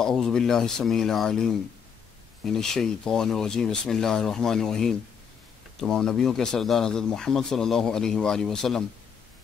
اعوذ باللہ السمیع العلیم من الشیطان الرجیم بسم اللہ الرحمن الرحیم تمام نبیوں کے سردار حضرت محمد صلی اللہ علیہ وآلہ وسلم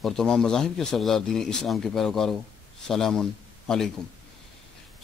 اور تمام مذاہب کے سردار دین اسلام کے پیروکاروں، سلام علیکم.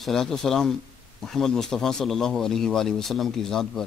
صلاۃ والسلام محمد مصطفیٰ صلی اللہ علیہ وآلہ وسلم کی ذات پر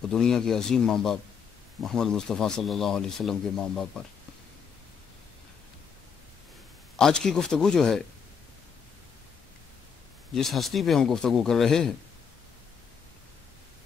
اور دنیا کے عظیم ماں باپ محمد مصطفیٰ صلی اللہ علیہ وسلم کے ماں باپ پر. آج کی گفتگو جو ہے جس ہستی پہ ہم گفتگو کر رہے ہیں،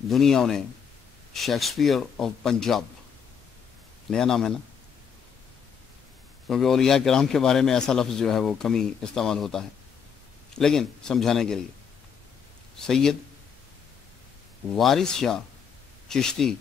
دنیا نے شیکسپیئر آف پنجاب، نیا نام ہے نا؟ کیونکہ اولیاء کرام کے بارے میں ایسا لفظ جو ہے وہ کمی استعمال ہوتا ہے۔ لیکن سمجھانے کے لیے، سید وارث شاہ چشتی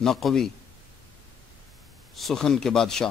نقوی سخن کے بادشاہ،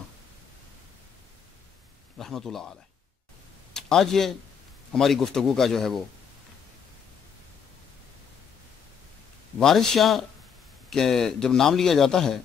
رحمت اللہ علیہ۔ آج یہ ہماری گفتگو کا جو ہے وہ۔ وارث شاہ کے جب نام لیا جاتا ہے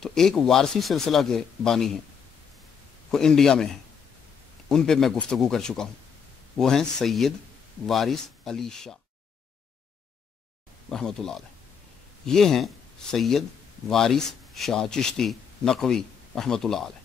تو ایک وارثی سلسلہ کے بانی ہیں۔ وہ انڈیا میں ہیں۔ ان پہ میں گفتگو کر چکا ہوں۔ وہ ہیں سید وارث علی شاہ۔ رحمت اللہ علیہ۔ یہ ہیں سید وارث شاہ چشتی نقوی۔ رحمت اللہ علیہ۔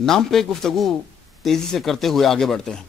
نام پہ گفتگو تیزی سے کرتے ہوئے آگے بڑھتے ہیں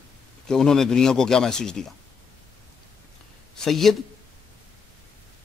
کہ انہوں نے دنیا کو کیا میسج دیا۔ سید،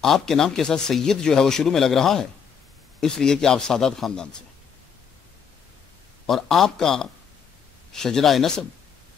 آپ کے نام کے ساتھ سید جو ہے وہ شروع میں لگ رہا ہے، اس لیے کہ آپ سادات خاندان سے اور آپ کا شجرہ نصب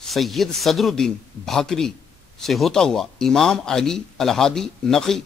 سید صدر الدین بھاکری سے ہوتا ہوا امام علی الہادی نقی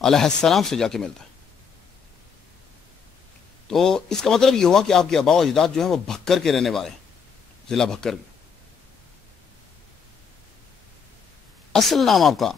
علیہ السلام سے جا کے ملتا ہے۔ تو اس کا مطلب یہ ہوا کہ آپ کے ابا و اجداد جو ہیں وہ بھکر کے رہنے والے ہیں۔ ضلع بھکر کے اصل نام آپ کا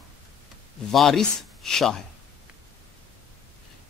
وارث شاہ ہے۔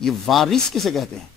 یہ وارث کسے کہتے ہیں؟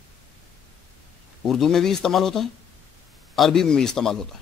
اردو میں بھی استعمال ہوتا ہے، عربی میں بھی استعمال ہوتا ہے۔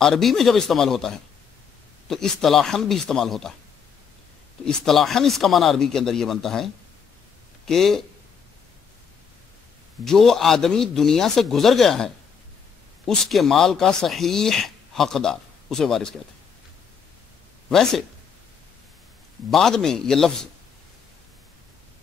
عربی میں جب استعمال ہوتا ہے تو اصطلاحاً بھی استعمال ہوتا ہے۔ تو اصطلاحاً اس کا معنی عربی کے اندر یہ بنتا ہے کہ جو آدمی دنیا سے گزر گیا ہے اس کے مال کا صحیح حقدار، اسے وارث کہتے ہیں۔ ویسے، بعد میں یہ لفظ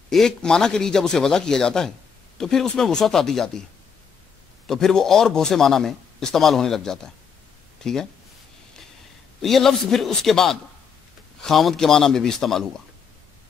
ایک معنی کے لیے جب اسے وضع کیا جاتا ہے، تو پھر اس میں وسعت آتی جاتی ہے۔ تو پھر وہ اور بہت سے معنی میں استعمال ہونے لگ جاتا ہے۔ ٹھیک ہے؟ تو یہ لفظ پھر اس کے بعد خامد کے معنی میں بھی استعمال ہوا۔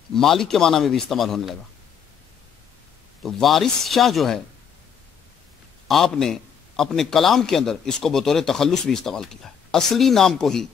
مالک کے معنی میں بھی استعمال ہونے لگا۔ تو وارث شاہ جو ہے، آپ نے اپنے کلام کے اندر اس کو بطور تخلص بھی استعمال کیا ہے۔ اصلی نام کو ہی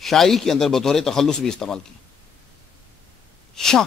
شاعری کے اندر بطور تخلص بھی استعمال کیا۔ شاہ۔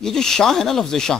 یہ جو شاہ ہے نا لفظ شاہ،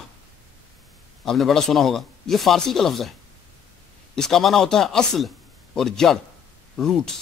آپ نے بڑا سنا ہوگا، یہ فارسی کا لفظ ہے۔ اس کا معنی ہوتا ہے اصل اور جڑ روٹس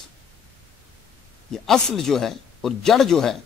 یہ اصل جو ہے اور جڑ جو ہے،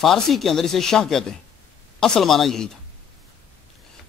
فارسی کے اندر اسے شاہ کہتے ہیں۔ اصل معنی یہی تھا۔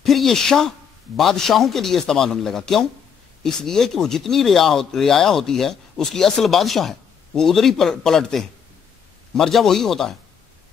پھر یہ شاہ بادشاہوں کے لیے استعمال ہونے لگا۔ کیوں؟ اس لیے کہ وہ جتنی رعایا ہوتی ہے، اس کی اصل بادشاہ ہے۔ وہ ادھر ہی پلٹتے ہیں۔ مرجع وہی ہوتا ہے۔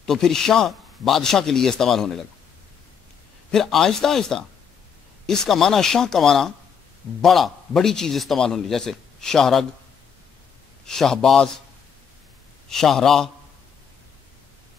تو پھر شاہ بادشاہ کے لیے استعمال ہونے لگا۔ پھر آہستہ آہستہ اس کا معنی شاہ کا معنی بڑا، بڑی چیز استعمال ہونے جیسے شاہ رگ شہباز شاہ راہ۔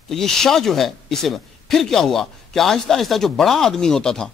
تو یہ شاہ جو ہے، اسے پھر کیا ہوا کہ آہستہ آہستہ جو بڑا آدمی ہوتا تھا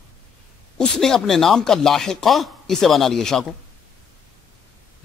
اس نے اپنے نام کا لاحقہ اسے بنا لیا شاہ کو۔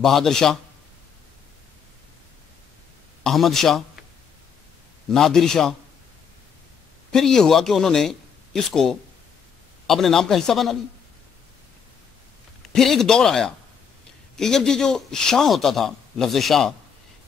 بہادر شاہ، احمد شاہ، نادر شاہ۔ پھر یہ ہوا کہ انہوں نے اس کو اپنے نام کا حصہ بنا لی پھر ایک دور آیا کہ جب یہ جو شاہ ہوتا تھا، لفظ شاہ،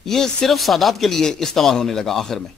یہ صرف سادات کے لیے استعمال ہونے لگا آخر میں۔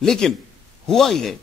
لیکن ہوا یہ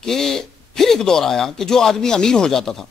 کہ پھر ایک دور آیا کہ جو آدمی امیر ہو جاتا تھا،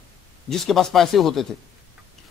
جس کے پاس پیسے ہوتے تھے،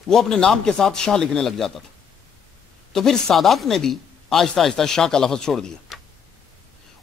وہ اپنے نام کے ساتھ شاہ لکھنے لگ جاتا تھا۔ تو پھر سادات نے بھی آہستہ آہستہ شاہ کا لفظ چھوڑ دیا۔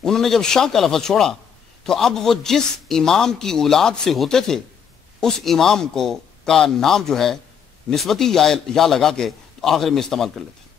انہوں نے جب شاہ کا لفظ چھوڑا، تو اب وہ جس امام کی اولاد سے ہوتے تھے، اس امام کو کا نام جو ہے، نسبتی یا لگا کے تو آخر میں استعمال کر لیتے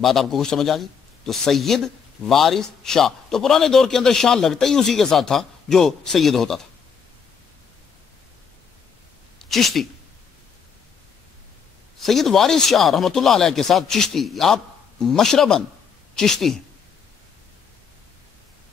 بات آپ کو کچھ سمجھ آ گئی؟ تو سید وارث شاہ۔ تو پرانے دور کے اندر شاہ لگتا ہی اسی کے ساتھ تھا جو سید ہوتا تھا۔ چشتی۔ سید وارث شاہ رحمت اللہ علیہ کے ساتھ چشتی۔ آپ مشربن چشتی ہیں۔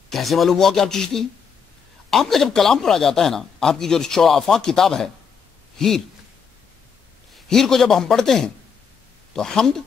کیسے معلوم ہوا کہ آپ چشتی ہیں؟ آپ کا جب کلام پڑھا جاتا ہے نا، آپ کی جو شعفا کتاب ہے، ہیر۔ ہیر کو جب ہم پڑھتے ہیں، تو حمد،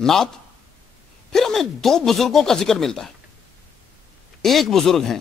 نعت، پھر ہمیں دو بزرگوں کا ذکر ملتا ہے۔ ایک بزرگ ہیں،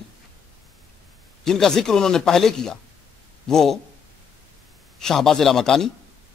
جن کا ذکر انہوں نے پہلے کیا، وہ شہباز مکانی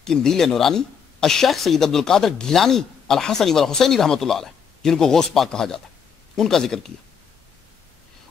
کندیل نورانی، الشیخ سید عبد القادر گیلانی، الحسنی والحسینی رحمۃ اللہ علیہ، جن کو غوث پاک کہا جاتا ہے۔ ان کا ذکر کیا۔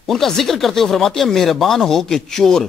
ان کا ذکر کرتے ہوئے فرماتے ہیں، مہربان ہو کہ چور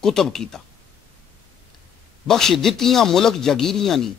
کتب کیتا۔ بخش دتیاں، ملک جگیریاں نی۔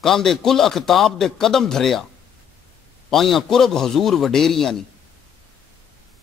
کاندے کل اختاب دے قدم دھریا، پائیاں قرب حضور وڈیریاں نی۔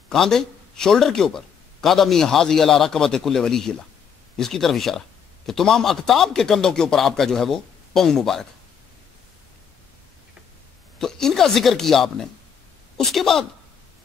کاندے، شولڈر کے اوپر، قادمی حاضی اللہ رقبت کل ولی جلا اس کی طرف اشارہ کہ تمام اختاب کے کندھوں کے اوپر آپ کا جو ہے وہ پاؤں مبارک تو ان کا ذکر کیا آپ نے۔ اس کے بعد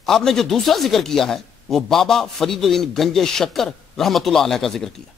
آپ نے جو دوسرا ذکر کیا ہے، وہ بابا فرید الدین گنج شکر رحمت اللہ علیہ کا ذکر کیا۔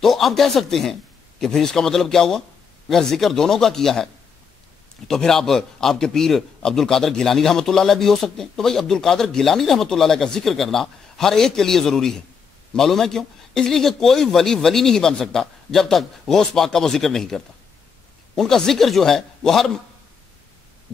تو آپ کہہ سکتے ہیں کہ پھر اس کا مطلب کیا ہوا؟ اگر ذکر دونوں کا کیا ہے تو پھر آپ آپ کے پیر عبد القادر گیلانی رحمۃ اللہ علیہ بھی ہو سکتے ہیں۔ تو بھائی عبد القادر گیلانی رحمۃ اللہ علیہ کا ذکر کرنا ہر ایک کے لیے ضروری ہے۔ معلوم ہے کیوں؟ اس لیے کہ کوئی ولی ولی نہیں بن سکتا جب تک غوث پاک کا وہ ذکر نہیں کرتا۔ ان کا ذکر جو ہے وہ ہر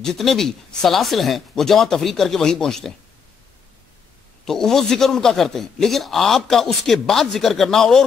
جتنے بھی سلاسل ہیں وہ جمع تفریح کر کے وہیں پہنچتے ہیں۔ تو وہ ذکر ان کا کرتے ہیں۔ لیکن آپ کا اس کے بعد ذکر کرنا اور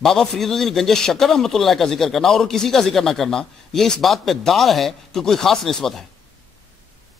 بابا فرید الدین گنج شکر رحمۃ اللہ کا ذکر کرنا اور کسی کا ذکر نہ کرنا، یہ اس بات پہ دار ہے کہ کوئی خاص نسبت ہے۔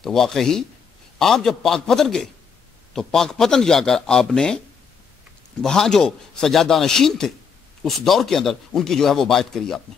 تو واقعی آپ جب پاک پتن گئے، تو پاک پتن جا کر آپ نے وہاں جو سجادہ نشین تھے، اس دور کے اندر ان کی جو ہے وہ بات کری آپ نے۔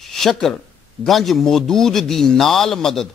شکر گنج مودود دی نال مدد،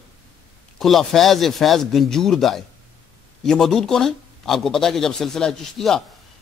کھلا فیض فیض گنجور دائے۔ یہ مدود کون ہے؟ آپ کو پتا ہے کہ جب سلسلہ چشتیہ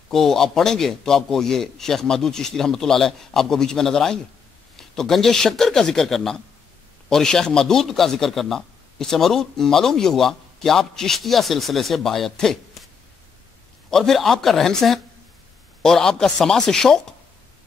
کو آپ پڑھیں گے تو آپ کو یہ شیخ مدود چشتی رحمۃ اللہ علیہ آپ کو بیچ میں نظر آئیں گے۔ تو گنج شکر کا ذکر کرنا اور شیخ مدود کا ذکر کرنا، اس سے معلوم یہ ہوا کہ آپ چشتیہ سلسلے سے باعت تھے۔ اور پھر آپ کا رہن سہن اور آپ کا سما سے شوق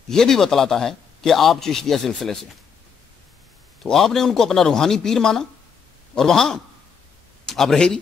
یہ بھی بتلاتا ہے کہ آپ چشتیہ سلسلے سے۔ تو آپ نے ان کو اپنا روحانی پیر مانا اور وہاں آپ رہے بھی۔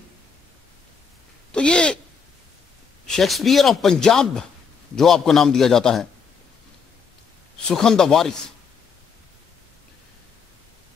تو یہ شیکسپیئر آف پنجاب، جو آپ کو نام دیا جاتا ہے سخن دا وارث۔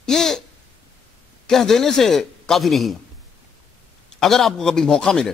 یہ کہہ دینے سے کافی نہیں ہے۔ اگر آپ کو کبھی موقع ملے،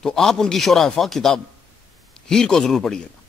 تو آپ ان کی شورا کتاب ہیر کو ضرور پڑھیے گا۔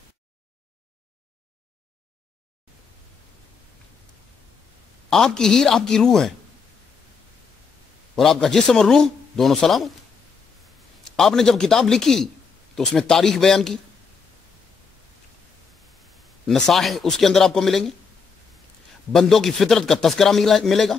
آپ کی ہیر آپ کی روح ہے اور آپ کا جسم اور روح دونوں سلامت۔ آپ نے جب کتاب لکھی تو اس میں تاریخ بیان کی نساح اس کے اندر آپ کو ملیں گے، بندوں کی فطرت کا تذکرہ ملے گا،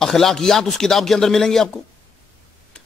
اخلاقیات اس کتاب کے اندر ملیں گے آپ کو،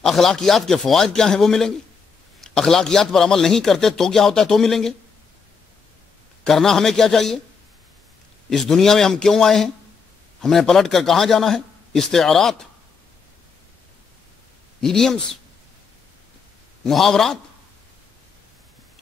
اخلاقیات کے فوائد کیا ہیں وہ ملیں گے، اخلاقیات پر عمل نہیں کرتے تو کیا ہوتا ہے؟ تو ملیں گے، کرنا ہمیں کیا چاہیے؟ اس دنیا میں ہم کیوں آئے ہیں؟ ہمیں پلٹ کر کہاں جانا ہے؟ استعارات ایڈیمس محاورات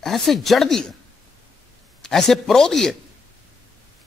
ایسے جڑ دیے، ایسے پرو دیے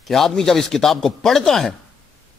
کہ آدمی جب اس کتاب کو پڑھتا ہے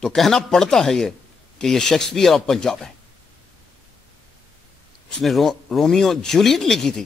تو کہنا پڑتا ہے یہ کہ یہ شیکسپیئر آف پنجاب ہے۔ اس نے رو، رومیو جولیٹ لکھی تھی۔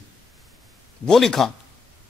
وہ لکھا،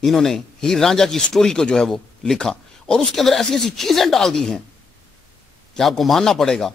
انہوں نے ہیر رانجا کی سٹوری کو جو ہے وہ لکھا۔ اور اس کے اندر ایسی ایسی چیزیں ڈال دی ہیں کہ آپ کو ماننا پڑے گا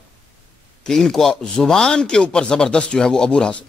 کہ ان کو زبان کے اوپر زبردست جو ہے وہ عبور حاصل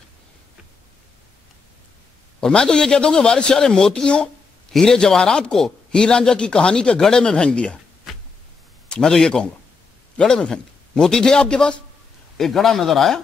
اور میں تو یہ کہتا ہوں کہ وارث شاہ نے موتیوں، ہیرے جواہرات کو ہیر رانجا کی کہانی کے گڑے میں پھینک دیا میں تو یہ کہوں گا گڑے میں پھینک دیا۔ موتی تھے آپ کے پاس؟ ایک گڑا نظر آیا،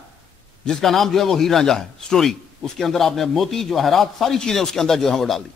جس کا نام جو ہے وہ ہیر رانجا ہے، سٹوری۔ اس کے اندر آپ نے موتی، جواہرات، ساری چیزیں اس کے اندر جو ہے وہ ڈال دی۔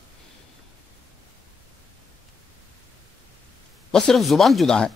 بس صرف زبان جدا ہے۔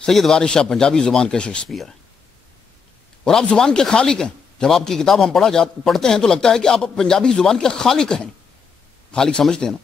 سید وارث شاہ پنجابی زبان کے شیکسپیئر ہے۔ اور آپ زبان کے خالق ہیں۔ جب آپ کی کتاب ہم پڑھا جا پڑھتے ہیں تو لگتا ہے کہ آپ پنجابی زبان کے خالق ہیں۔ خالق سمجھتے ہیں نا۔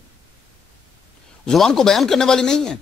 زبان کو بیان کرنے والی نہیں ہے۔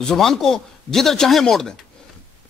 زبان کو جدھر چاہے موڑ دیں۔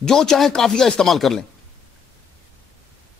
جو چاہے کافیہ استعمال کر لیں۔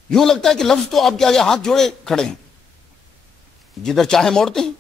یوں لگتا ہے کہ لفظ تو آپ کے آگے ہاتھ جوڑے کھڑے ہیں۔ جدھر چاہے موڑتے ہیں۔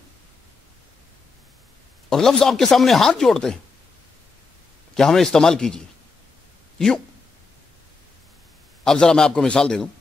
اور لفظ آپ کے سامنے ہاتھ جوڑتے ہیں۔ کہ ہمیں استعمال کیجیے؟ یوں۔ اب ذرا میں آپ کو مثال دے دوں۔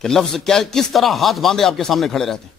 کہ لفظ کیا کس طرح ہاتھ باندھے آپ کے سامنے کھڑے رہتے ہیں؟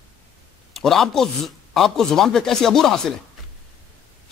اور آپ کو آپ کو زبان پہ کیسی عبور حاصل ہے؟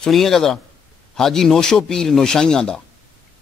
سنیے گا ذرا۔ حاجی نوشو پیر نوشائیاں دا،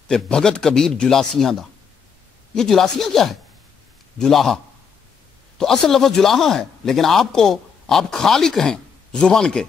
تے بھگت کبیر جلاسیاں دا۔ یہ جلاسیاں کیا ہے؟ جلاحا تو اصل لفظ جلاحا ہے، لیکن آپ کو آپ خالق ہیں زبان کے۔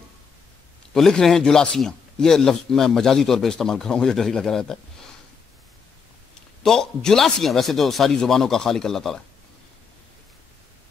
تو لکھ رہے ہیں جلاسیاں یہ لفظ میں مجازی طور پہ استعمال کر رہا ہوں، مجھے ڈر لگا رہتا ہے۔ تو جلاسیاں ویسے تو ساری زبانوں کا خالق اللہ تعالیٰ ہے۔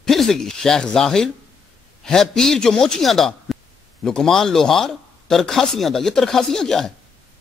پھر سے شیخ ظاہر ہے پیر جو موچیاں دا لکمان لوہار ترخاسیاں دا۔ یہ ترخاسیاں کیا ہے؟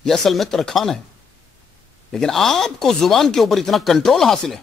یہ اصل میں ترخان ہے۔ لیکن آپ کو زبان کے اوپر اتنا کنٹرول حاصل ہے۔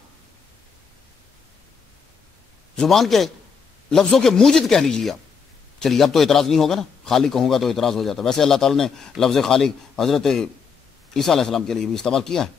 زبان کے لفظوں کے موجد کہہ لیجیے آپ۔ چلیے، اب تو اعتراض نہیں ہوگا نا؟ خالق کہوں گا تو اعتراض ہو جاتا۔ ویسے اللہ تعالیٰ نے لفظ خالق حضرت عیسیٰ علیہ السلام کے لیے بھی استعمال کیا ہے۔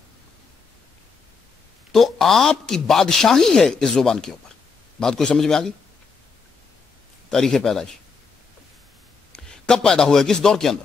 تو آپ کی بادشاہی ہے اس زبان کے اوپر۔ بات کوئی سمجھ میں آ گئی؟ تاریخ پیدائش۔ کب پیدا ہوا کس دور کے اندر؟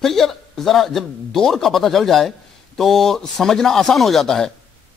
پھر یار ذرا جب دور کا پتہ چل جائے تو سمجھنا آسان ہو جاتا ہے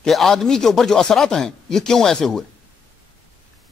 کہ آدمی کے اوپر جو اثرات ہیں، یہ کیوں ایسے ہوئے؟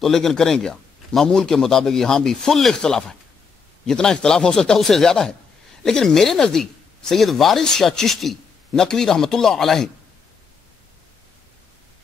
تو لیکن کریں کیا؟ معمول کے مطابق یہاں بھی فل اختلاف ہے۔ جتنا اختلاف ہو سکتا ہے اسے زیادہ ہے۔ لیکن میرے نزدیک سید وارث شاہ چشتی نقوی رحمت اللہ علیہ،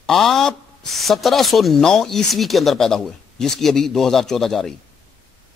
آپ سترہ سو نو عیسوی کے اندر پیدا ہوئے، جس کی ابھی دو ہزار چودہ جا رہی۔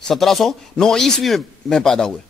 سترہ سو نو عیسوی میں پیدا ہوئے۔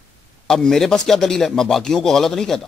اب میرے پاس کیا دلیل ہے؟ میں باقیوں کو غلط نہیں کہتا۔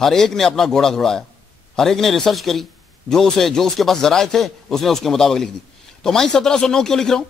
ہر ایک نے اپنا گھوڑا دھڑایا، ہر ایک نے ریسرچ کری، جو اسے، جو اس کے پاس ذرائع تھے، اس نے اس کے مطابق لکھ دی۔ تو میں سترہ سو نو کیوں لکھ رہا ہوں؟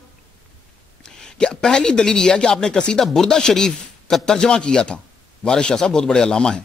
کہ پہلی دلیل یہ ہے کہ آپ نے قصیدہ بردہ شریف کا ترجمہ کیا تھا۔ وارث شاہ صاحب بہت بڑے علامہ ہیں۔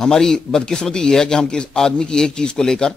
ہماری بدقسمتی یہ ہے کہ ہم کس آدمی کی ایک چیز کو لے کر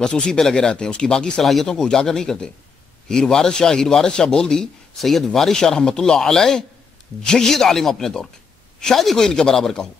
بس اسی پہ لگے رہتے ہیں۔ اس کی باقی صلاحیتوں کو اجاگر نہیں کرتے۔ ہیر وارث شاہ، ہیر وارث شاہ بول دی، سید وارث شاہ رحمۃ اللہ علیہ جید عالم اپنے دور کے۔ شاید ہی کوئی ان کے برابر کا ہو۔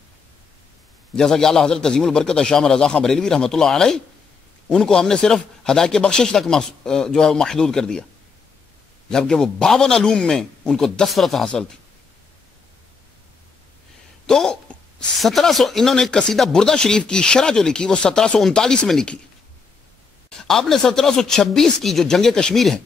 جیسا کہ اعلیٰ حضرت عظیم البرکت، شام رضا خان بریلوی رحمۃ اللہ علیہ، ان کو ہم نے صرف ہدایت کے بخشش تک جو ہے محدود کر دیا۔ جبکہ وہ باون علوم میں ان کو دسترت حاصل تھی۔ تو سترہ سو، انہوں نے قصیدہ بردہ شریف کی شرح جو لکھی، وہ سترہ سو انتالیس میں لکھی۔ آپ نے سترہ سو چھبیس کی جو جنگ کشمیر ہے،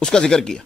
اس کا ذکر کیا۔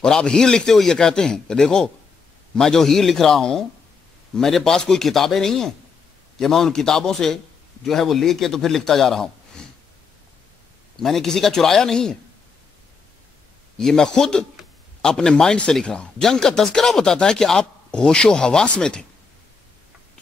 اور آپ ہیر لکھتے ہوئے یہ کہتے ہیں کہ دیکھو، میں جو ہیر لکھ رہا ہوں، میرے پاس کوئی کتابیں نہیں ہیں۔ کہ میں ان کتابوں سے جو ہے وہ لے کے تو پھر لکھتا جا رہا ہوں۔ میں نے کسی کا چرایا نہیں ہے۔ یہ میں خود اپنے مائنڈ سے لکھ رہا ہوں۔ جنگ کا تذکرہ بتاتا ہے کہ آپ ہوش و حواس میں تھے۔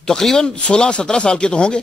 تقریباً سولہ سترہ سال کے تو ہوں گے۔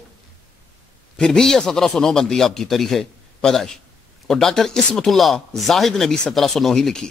پھر بھی یہ سترہ سو نو بنتی ہے آپ کی تاریخ پیدائش۔ اور ڈاکٹر اسمت اللہ زاہد نے بھی سترہ سو نو ہی لکھی۔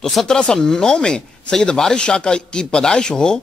تو سترہ سو نو میں سید وارث شاہ کی پیدائش ہو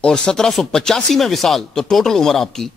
اور سترہ سو پچاسی میں وصال، تو ٹوٹل عمر آپ کی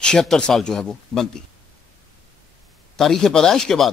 چھہتر سال جو ہے وہ بنتی تاریخ پیدائش کے بعد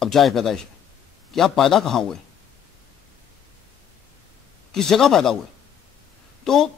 اب جائے پیدائش۔ ہے کہ آپ پیدا کہاں ہوئے؟ کس جگہ پیدا ہوئے؟ تو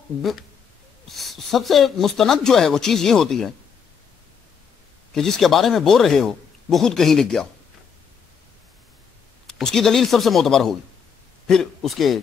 سب سے مستند جو ہے وہ چیز یہ ہوتی ہے کہ جس کے بارے میں بول رہے ہو، وہ خود کہیں لکھ گیا ہو۔ اس کی دلیل سب سے معتبر ہوگی۔ پھر اس کے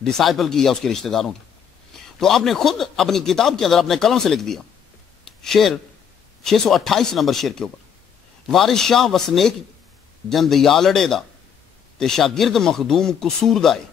ڈسائپل کی یا اس کے رشتہ داروں کی۔ تو آپ نے خود اپنی کتاب کے اندر اپنے قلم سے لکھ دیا۔ شیر چھ سو اٹھائیس نمبر شیر کے اوپر۔ وارث شاہ وسنیک جند یالڑے دا تے شاگرد مخدوم قصور دائے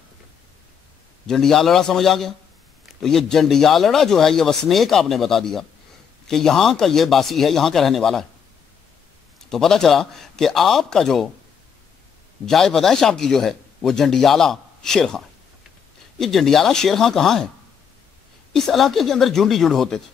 جنڈیالڑا سمجھ آ گیا؟ تو یہ جنڈیالڑا جو ہے، یہ وسنیک آپ نے بتا دیا۔ کہ یہاں کا یہ باسی ہے، یہاں کا رہنے والا ہے۔ تو پتا چلا کہ آپ کا جو جائے پیدائش آپ کی جو ہے، وہ جنڈیالہ شیر خاں یہ جنڈیالہ شیر خاں کہاں ہے؟ اس علاقے کے اندر جنڈی جنڈ ہوتے تھے۔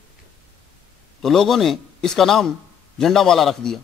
تو لوگوں نے اس کا نام جنڈا والا رکھ دیا۔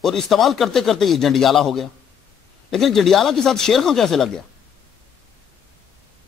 اور استعمال کرتے کرتے یہ جنڈیالہ ہو گیا۔ لیکن جنڈیالہ کے ساتھ شیر خاں کیسے لگ گیا؟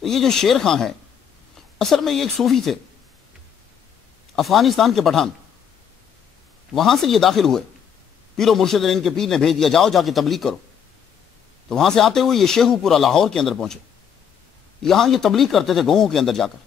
تو یہ جو شیر خاں ہے، اصل میں یہ ایک صوفی تھے۔ افغانستان کے پٹھان۔ وہاں سے یہ داخل ہوئے۔ پیر و مرشد ان کے پیر نے بھیج دیا، جاؤ، جا کے تبلیغ کرو۔ تو وہاں سے آتے ہوئے یہ شیخو پورا لاہور کے اندر پہنچے۔ یہاں یہ تبلیغ کرتے تھے گاؤں کے اندر جا کر۔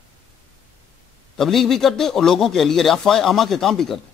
تبلیغ بھی کرتے اور لوگوں کے لیے ریافہ اما کے کام بھی کرتے۔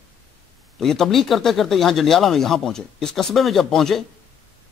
تو یہ تبلیغ کرتے کرتے یہاں جنڈیالہ میں یہاں پہنچے۔ اس قصبے میں جب پہنچے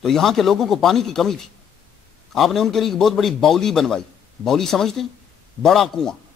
تو یہاں کے لوگوں کو پانی کی کمی تھی۔ آپ نے ان کے لیے بہت بڑی باؤلی بنوائی۔ باؤلی سمجھتے ہیں؟ بڑا کنواں۔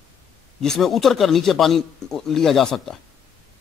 جس میں اتر کر نیچے پانی لیا جا سکتا ہے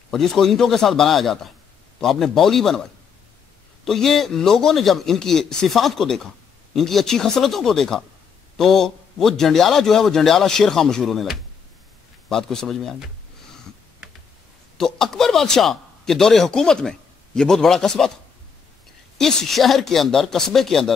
اور جس کو اینٹوں کے ساتھ بنایا جاتا ہے، تو آپ نے باؤلی بنوائی۔ تو یہ لوگوں نے جب ان کی صفات کو دیکھا، ان کی اچھی خصلتوں کو دیکھا، تو وہ جنڈیالہ جو ہے، وہ جنڈیالہ شیر خان مشہور ہونے لگے۔ بات کو سمجھ میں آ گئی؟ تو اکبر بادشاہ کے دور حکومت میں یہ بہت بڑا قصبہ تھا۔ اس شہر کے اندر، قصبے کے اندر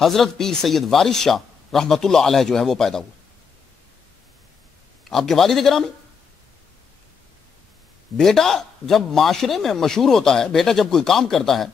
حضرت پیر سید وارث شاہ رحمت اللہ علیہ جو ہے، وہ پیدا ہوا آپ کے والد گرامی؟ بیٹا جب معاشرے میں مشہور ہوتا ہے، بیٹا جب کوئی کام کرتا ہے،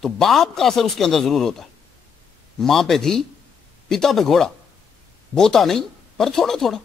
تو باپ کا اثر اس کے اندر ضرور ہوتا ہے۔ ماں پہ تھی پتا پہ گھوڑا، بوتا نہیں، پر تھوڑا تھوڑا۔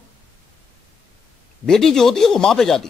بیٹی جو ہوتی ہے، وہ ماں پہ جاتی۔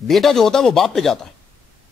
بیٹا جو ہوتا ہے، وہ باپ پہ جاتا ہے۔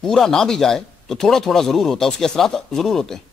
پورا نہ بھی جائے، تو تھوڑا تھوڑا ضرور ہوتا ہے۔ اس کے اثرات ضرور ہوتے ہیں۔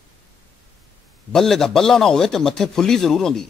بلے دا بلہ نہ ہوئے تو متھے پھلی ضرور ہوتی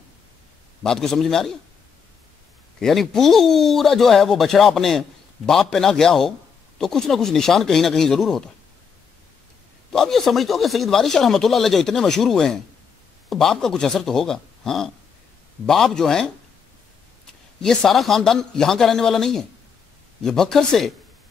بات کو سمجھ میں آ رہی ہے؟ کہ یعنی پورا جو ہے وہ بچڑا اپنے باپ پہ نہ گیا ہو تو کچھ نہ کچھ نشان کہیں نہ کہیں ضرور ہوتا ہے۔ تو آپ یہ سمجھتے ہو کہ سعید وارش رحمۃ اللہ علیہ جو اتنے مشہور ہوئے ہیں، تو باپ کا کچھ اثر تو ہوگا۔ ہاں باپ جو ہیں، یہ سارا خاندان یہاں کا رہنے والا نہیں ہے۔ یہ بکھر سے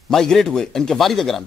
مائگریٹ ہوئے ان کے والد گرامی۔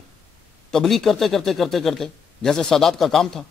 تبلیغ کرتے کرتے کرتے کرتے، جیسے سادات کا کام تھا،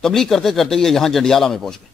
تبلیغ کرتے کرتے یہ یہاں جنڈیالہ میں پہنچ گئے۔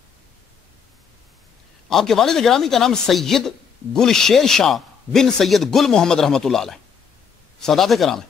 آپ کے والد گرامی کا نام سید گل شیر شاہ بن سید گل محمد رحمت اللہ علیہ، سادات کا نام ہے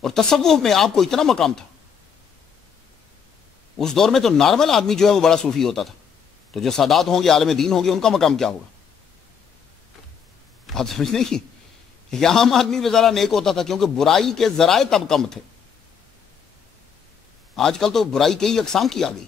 اور تصوف میں آپ کو اتنا مقام تھا۔ اس دور میں تو نارمل آدمی جو ہے وہ بڑا صوفی ہوتا تھا۔ تو جو سادات ہوں گے، عالم دین ہوں گے، ان کا مقام کیا ہوگا؟ آپ سمجھنے کی؟ عام آدمی بھی ذرا نیک ہوتا تھا، کیونکہ برائی کے ذرائع تب کم تھے۔ آج کل تو برائی کئی اقسام کی آ گئی۔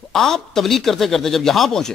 تو آپ تبلیغ کرتے کرتے جب یہاں پہنچے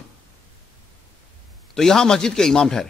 تو یہاں مسجد کے امام ٹھہرے۔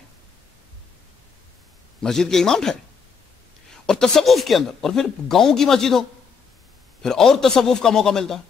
مسجد کے امام ٹھہرے۔ اور تصوف کے اندر، اور پھر گاؤں کی مسجد ہو، پھر اور تصوف کا موقع ملتا۔ ہے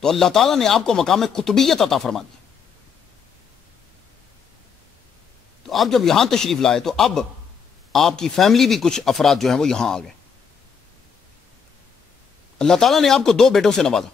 تو اللہ تعالیٰ نے آپ کو مقام قطبیت عطا فرما دیا۔ تو آپ جب یہاں تشریف لائے، تو اب آپ کی فیملی بھی کچھ افراد جو ہیں وہ یہاں آ گئے۔ اللہ تعالیٰ نے آپ کو دو بیٹوں سے نوازا،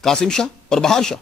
قاسم شاہ اور بہار شاہ۔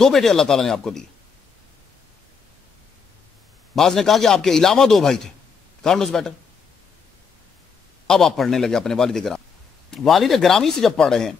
دو بیٹے اللہ تعالیٰ نے آپ کو دیے۔ بعض نے کہا کہ آپ کے علاوہ دو بھائی تھے۔ کارنوز بیٹر؟ اب آپ پڑھنے لگے اپنے والد گرام والد گرامی سے جب پڑھ رہے ہیں،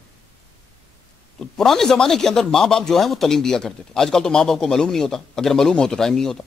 تو پرانے زمانے کے اندر ماں باپ جو ہے وہ تعلیم دیا کرتے تھے۔ آج کل تو ماں باپ کو معلوم نہیں ہوتا، اگر معلوم ہو تو ٹائم نہیں ہوتا۔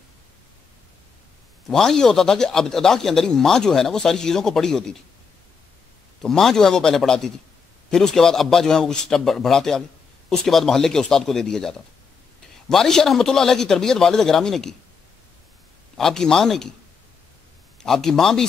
وہاں یہ ہوتا تھا کہ ابتدا کے اندر ہی ماں جو ہے نا وہ ساری چیزوں کو پڑھی ہوتی تھی۔ تو ماں جو ہے وہ پہلے پڑھاتی تھی، پھر اس کے بعد ابا جو ہے وہ کچھ اسٹیپ بڑھاتے آگے۔ اس کے بعد محلے کے استاد کو دے دیا جاتا تھا۔ وارث رحمۃ اللہ علیہ کی تربیت والد گرامی نے کی۔ آپ کی ماں نے کی۔ آپ کی ماں بھی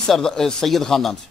سید خاندان سے۔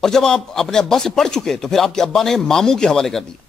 اور جب آپ اپنے ابا سے پڑھ چکے تو پھر آپ کے ابا نے ماموں کے حوالے کر دیا۔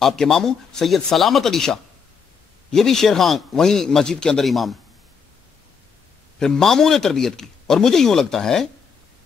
آپ کے ماموں سید سلامت علی شاہ۔ یہ بھی شیر خان وہیں مسجد کے اندر امام ہے پھر ماموں نے تربیت کی۔ اور مجھے یوں لگتا ہے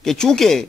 کہ چونکہ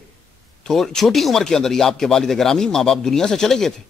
چھوٹی عمر کے اندر ہی آپ کے والد گرامی ماں باپ دنیا سے چلے گئے تھے،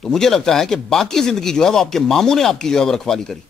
تو مجھے لگتا ہے کہ باقی زندگی جو ہے وہ آپ کے ماموں نے آپ کی جو ہے وہ رکھوالی کری۔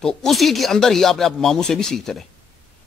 تو اسی کے اندر ہی آپ نے آپ ماموں سے بھی سیکھتے رہے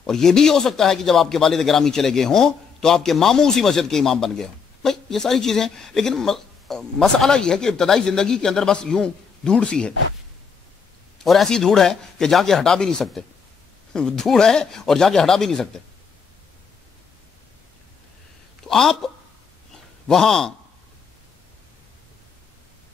اور یہ بھی ہو سکتا ہے کہ جب آپ کے والد گرامی چلے گئے ہوں تو آپ کے ماموں اسی مسجد کے امام بن گئے ہوں۔ بھائی، یہ ساری چیزیں، لیکن مسئلہ یہ ہے کہ ابتدائی زندگی کے اندر بس یوں دھوڑ سی ہے۔ اور ایسی دھوڑ ہے کہ جا کے ہٹا بھی نہیں سکتے۔ دھوڑ ہے اور جا کے ہٹا بھی نہیں سکتے۔ تو آپ وہاں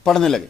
پڑھنے لگے۔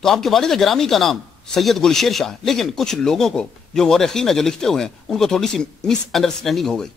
تو آپ کے والد گرامی کا نام سید گلشیر شاہ ہے لیکن کچھ لوگوں کو جو ورخین ہے جو لکھتے ہوئے ہیں، ان کو تھوڑی سی مس انڈرسٹینڈنگ ہو گئی۔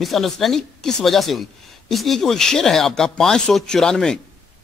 مس انڈرسٹینڈنگ کس وجہ سے ہوئی؟ اس لیے کہ وہ ایک شعر ہے آپ کا، پانچ سو چورانوے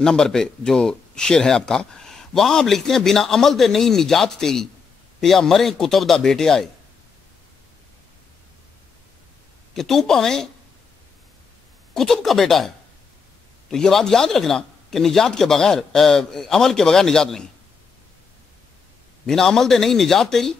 نمبر پہ جو شعر ہے آپ کا۔ وہاں آپ لکھتے ہیں، بنا عمل دے نئی نجات تیری پیا مرے کتب دا بیٹے آئے۔ کہ تو پاویں کتب کا بیٹا ہے۔ تو یہ بات یاد رکھنا کہ نجات کے بغیر عمل کے بغیر نجات نہیں۔ بنا عمل دے نہیں، نجات تیری۔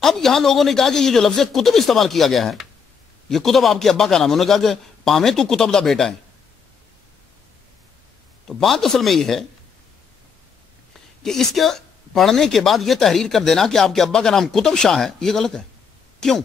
اب یہاں لوگوں نے کہا کہ یہ جو لفظ کتب استعمال کیا گیا ہے۔ یہ کتب آپ کے ابا کا نام انہوں نے کہا کہ پاویں تو کتب دا بیٹا ہے۔ تو بات اصل میں یہ ہے کہ اس کے پڑھنے کے بعد یہ تحریر کر دینا کہ آپ کے ابا کا نام کتب شاہ ہے، یہ غلط ہے۔ کیوں؟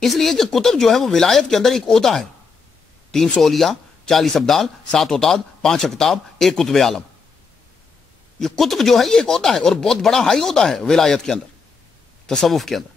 اس لیے کہ کتب جو ہے وہ ولایت کے اندر ایک عہدہ ہے۔ تین سو اولیاء چالیس ابدال، سات اوتاد پانچ اکتاب، ایک قطب عالم۔ یہ قطب جو ہے، یہ ایک ہوتا ہے اور بہت بڑا ہائی ہوتا ہے ولایت کے اندر، تصوف کے اندر۔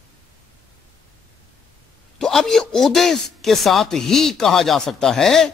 تو اب یہ عہدے کے ساتھ ہی کہا جا سکتا ہے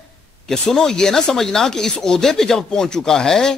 کہ سنو، یہ نہ سمجھنا کہ اس عہدے پہ جب پہنچ چکا ہے،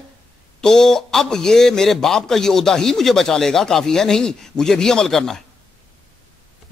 تو اب یہ میرے باپ کا یہ عہدہ ہی مجھے بچا لے گا، کافی ہے نہیں، مجھے بھی عمل کرنا ہے۔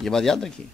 یہ بات یاد رکھیے۔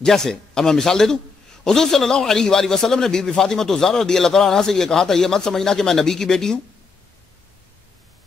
جیسے، اب میں مثال دے دوں۔ حضور صلی اللہ علیہ وآلہ وسلم نے بی بی فاطمہ تو رضی اللہ تعالیٰ عنہ سے یہ کہا تھا، یہ مت سمجھنا کہ میں نبی کی بیٹی ہوں۔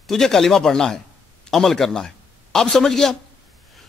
تجھے کلمہ پڑھنا ہے، عمل کرنا ہے۔ آپ سمجھ گیا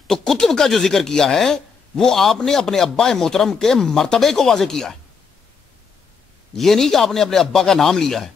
تو کتب کا جو ذکر کیا ہے، وہ آپ نے اپنے ابا محترم کے مرتبے کو واضح کیا ہے۔ یہ نہیں کہ آپ نے اپنے ابا کا نام لیا ہے۔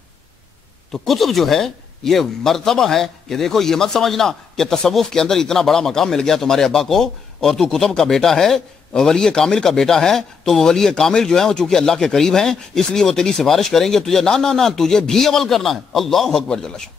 تو کتب جو ہے، یہ مرتبہ ہے کہ دیکھو، یہ مت سمجھنا کہ تصوف کے اندر اتنا بڑا مقام مل گیا تمہارے ابا کو اور تو کتب کا بیٹا ہے۔ ولی کامل کا بیٹا ہے، تو وہ ولی کامل جو ہے وہ چونکہ اللہ کے قریب ہیں، اس لیے وہ تیری سفارش کریں گے، تجھے، نہ نہ تجھے بھی عمل کرنا ہے۔ اللہ اکبر جل شاہ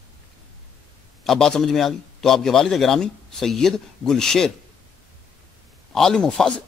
اب بات سمجھ میں آ گئی؟ تو آپ کے والد گرامی سید گلشیر، عالم و فاضل۔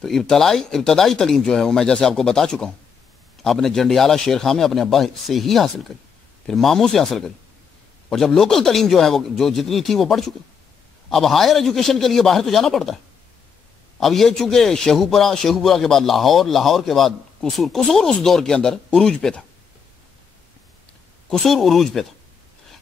تو ابتدائی ابتدائی تعلیم جو ہے، وہ میں جیسے آپ کو بتا چکا ہوں، آپ نے جنڈیالہ شیر خان میں اپنے ابا سے ہی حاصل کری، پھر ماموں سے حاصل کری۔ اور جب لوکل تعلیم جو ہے، وہ جو جتنی تھی، وہ پڑھ چکے اب ہائر ایجوکیشن کے لیے باہر تو جانا پڑتا ہے۔ اب یہ چونکہ شیہو پورا شیہو پورا کے بعد لاہور لاہور کے بعد قصور قصور اس دور کے اندر عروج پہ تھا۔ قصور عروج پہ تھا۔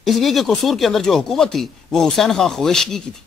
اس لیے کہ قصور کے اندر جو حکومت تھی، وہ حسین خان خویشگی کی تھی۔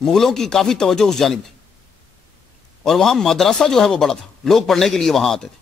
مغلوں کی کافی توجہ اس جانب تھی۔ اور وہاں مدرسہ جو ہے وہ بڑا تھا۔ لوگ پڑھنے کے لیے وہاں آتے تھے۔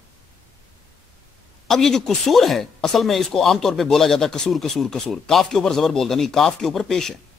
اب یہ جو قصور ہے، اصل میں اس کو عام طور پہ بولا جاتا ہے قصور قصور قصور۔ کاف کے اوپر زبر بولتا نہیں، کاف کے اوپر پیش ہے۔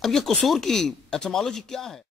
اب یہ قصور کی ایٹمالوجی کیا ہے؟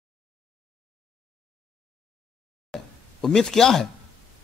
مت کیا ہے؟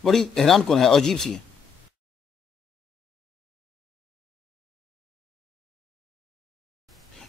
بڑی حیران کن ہے، عجیب سی ہے۔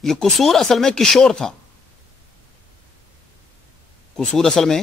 یہ قصور اصل میں کشور تھا۔ قصور اصل میں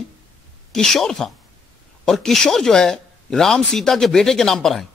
کشور تھا۔ اور کشور جو ہے، رام سیتا کے بیٹے کے نام پر آئے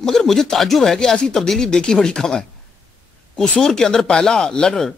مگر مجھے تعجب ہے کہ ایسی تبدیلی دیکھی بڑی کم ہے۔ قصور کے اندر پہلا لیٹر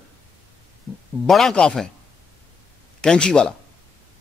بڑا کاف ہے، کینچی والا،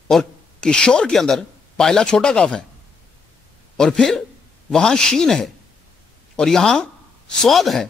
اور کشور کے اندر پہلا چھوٹا کاف ہے، اور پھر وہاں شین ہے، اور یہاں سواد ہے۔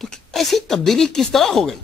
تو ایسی تبدیلی کس طرح ہو گئی؟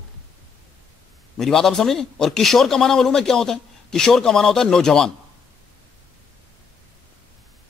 میری بات آپ سمجھیں اور کشور کا معنی معلوم ہے کیا ہوتا ہے؟ کشور کا معنی ہوتا ہے نوجوان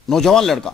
نوجوان لڑکا۔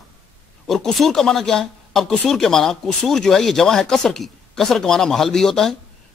اور قصور کا معنی کیا ہے؟ اب قصور کے معنی، قصور جو ہے یہ جمع ہے کسر کی۔ کسر کا معنی محل بھی ہوتا ہے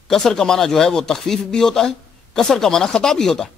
کسر کا معنی جو ہے وہ تخفیف بھی ہوتا ہے کسر کا معنی خطا بھی ہوتا ہے۔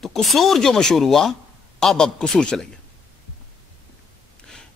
تو قصور جو مشہور ہوا، اب اب قصور چلے گیا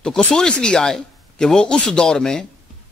تو قصور اس لیے آئے کہ وہ اس دور میں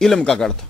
علم کا گڑھ تھا۔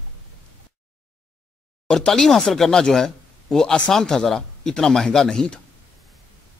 اور تعلیم حاصل کرنا جو ہے، وہ آسان تھا ذرا، اتنا مہنگا نہیں تھا۔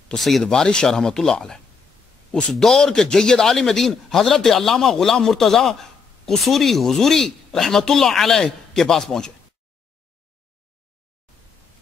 تو سید وارث شاہ رحمۃ اللہ علیہ، اس دور کے جید عالم دین، حضرت علامہ غلام مرتضی قصوری حضوری رحمت اللہ علیہ کے پاس پہنچے۔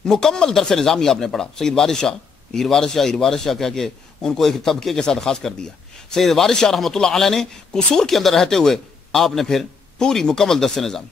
مکمل درس نظامی آپ نے پڑھا۔ سید وارث شاہ، ہیر وارث شاہ، ہیر وارث شاہ کہہ کے ان کو ایک طبقے کے ساتھ خاص کر دیا۔ سید وارث شاہ رحمۃ اللہ علیہ نے قصور کے اندر رہتے ہوئے آپ نے پھر پوری مکمل درس نظامی۔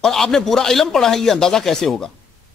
اور آپ نے پورا علم پڑھا ہے، یہ اندازہ کیسے ہوگا؟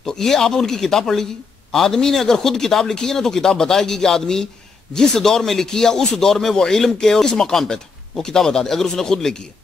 تو یہ آپ ان کی کتاب پڑھ لیجیے آدمی نے اگر خود کتاب لکھی ہے نا، تو کتاب بتائے گی کہ آدمی جس دور میں لکھی ہے، اس دور میں وہ علم کے اور اس مقام پہ تھا۔ وہ کتاب بتا دے، اگر اس نے خود لکھی ہے۔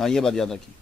ہاں یہ بات یاد رکھی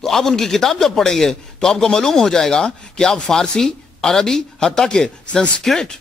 تو آپ ان کی کتاب جب پڑھیں گے تو آپ کو معلوم ہو جائے گا کہ آپ فارسی، عربی حتیٰ کہ سنسکرٹ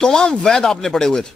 تمام وید آپ نے پڑھے ہوئے تھے۔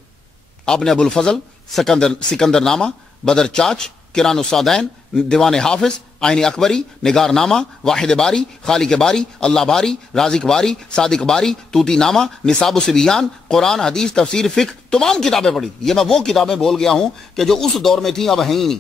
آپ نے ابو الفضل سکندر سکندر نامہ بدر چاچ کران السادین، دیوان حافظ آئین اکبری نگار نامہ واحد باری، خالق باری، اللہ باری، رازق باری، صادق باری، توتی نامہ، نصاب سبیان قرآن، حدیث، تفسیر فکر تمام کتابیں پڑھی۔ یہ میں وہ کتابیں بول گیا ہوں کہ جو اس دور میں تھیں، اب ہیں ہی نہیں۔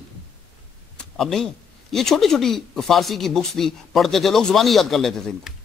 اب نہیں یہ چھوٹی چھوٹی فارسی کی بکس تھی پڑھتے تھے، لوگ زبانی یاد کر لیتے تھے ان کو۔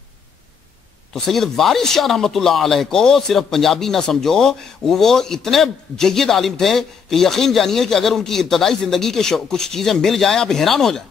تو سید وارث شاہ رحمت اللہ علیہ کو صرف پنجابی نہ سمجھو، وہ اتنے جید عالم تھے کہ یقین جانیے کہ اگر ان کی ابتدائی زندگی کے کچھ چیزیں مل جائیں، آپ حیران ہو جائیں۔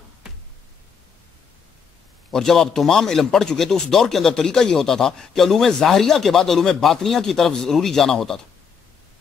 اور جب آپ تمام علم پڑھ چکے تو اس دور کے اندر طریقہ یہ ہوتا تھا کہ علوم ظاہریہ کے بعد علوم باطنیہ کی طرف ضروری جانا ہوتا تھا۔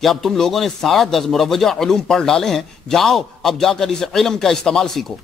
کہ اب تم لوگوں نے سارا دس مروجہ علوم پڑھ ڈالے ہیں، جاؤ، اب جا کر اس علم کا استعمال سیکھو۔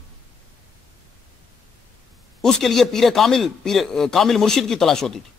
اس کے لیے پیر کامل پیر کامل مرشد کی تلاش ہوتی تھی۔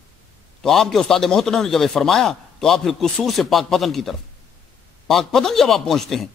تو آپ کے استاد محترم نے جب یہ فرمایا، تو آپ پھر قصور سے پاک پتن کی طرف۔ پاک پتن جب آپ پہنچتے ہیں،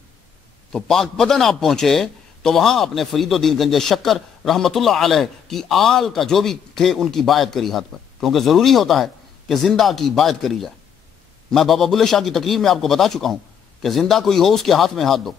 تو پاک پتن آپ پہنچے، تو وہاں اپنے فرید الدین گنج شکر رحمت اللہ علیہ کی آل کا جو بھی تھے، ان کی باعت کری ہاتھ پر۔ کیونکہ ضروری ہوتا ہے کہ زندہ کی باعت کری جائے۔ میں بابا بلے شاہ کی تقریر میں آپ کو بتا چکا ہوں کہ زندہ کوئی ہو، اس کے ہاتھ میں ہاتھ دو۔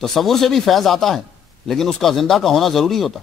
تصور سے بھی فیض آتا ہے، لیکن اس کا زندہ کا ہونا ضروری ہوتا۔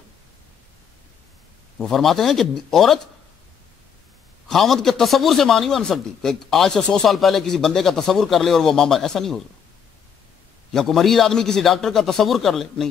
وہ فرماتے ہیں کہ عورت خامد کے تصور سے ماں نہیں بن سکتی کہ آج سے سو سال پہلے کسی بندے کا تصور کر لے اور وہ ماں بن ایسا نہیں ہو سکتا۔ یا کوئی مریض آدمی کسی ڈاکٹر کا تصور کر لے، نہیں۔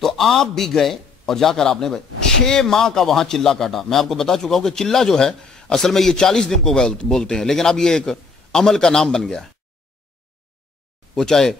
تو آپ بھی گئے اور جا کر آپ نے چھ ماہ کا وہاں چلا کاٹا۔ میں آپ کو بتا چکا ہوں کہ چلا جو ہے، اصل میں یہ چالیس دن کو بولتے ہیں، لیکن اب یہ ایک عمل کا نام بن گیا ہے۔ وہ چاہے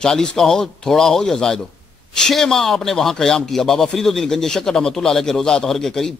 چالیس کا ہو، تھوڑا ہو یا زائد ہو۔ چھ ماہ آپ نے وہاں قیام کیا۔ بابا فرید الدین گنج شکر رحمۃ اللہ علیہ کے روزہ تہر کے قریب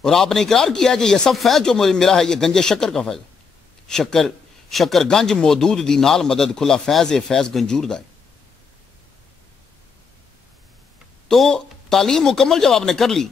اور آپ نے اقرار کیا ہے کہ یہ سب فیض جو ملا ہے، یہ گنج شکر کا فیض شکر شکر گنج مودود دی نال مدد، کھلا فیض فیض گنجور دائے تو تعلیم مکمل جب آپ نے کر لی،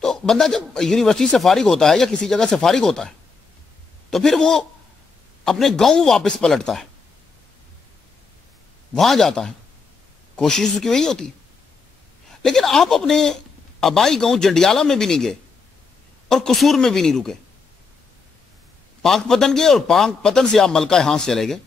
تو بندہ جب یونیورسٹی سے فارغ ہوتا ہے یا کسی جگہ سے فارغ ہوتا ہے، تو پھر وہ اپنے گاؤں واپس پلٹتا ہے۔ وہاں جاتا ہے۔ کوشش اس کی وہی ہوتی لیکن آپ اپنے ابائی گاؤں جنڈیالہ میں بھی نہیں گئے اور قصور میں بھی نہیں رکے۔ پاک پتن گئے اور پاک پتن سے آپ ملکہ ہانس چلے گئے۔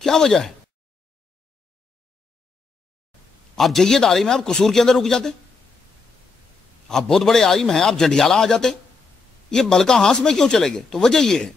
کیا وجہ ہے؟ آپ جید عالم ہیں، آپ قصور کے اندر رک جاتے۔ آپ بہت بڑے عالم ہیں، آپ جنڈیالہ آ جاتے۔ یہ ملکہ ہانس میں کیوں چلے گئے؟ تو وجہ یہ ہے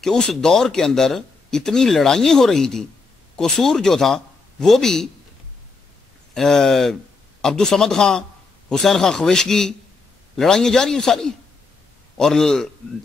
کہ اس دور کے اندر اتنی لڑائیں ہو رہی تھیں۔ قصور جو تھا، وہ بھی عبد السمد خان، حسین خان خویشگی لڑائیں جاری ساری۔ اور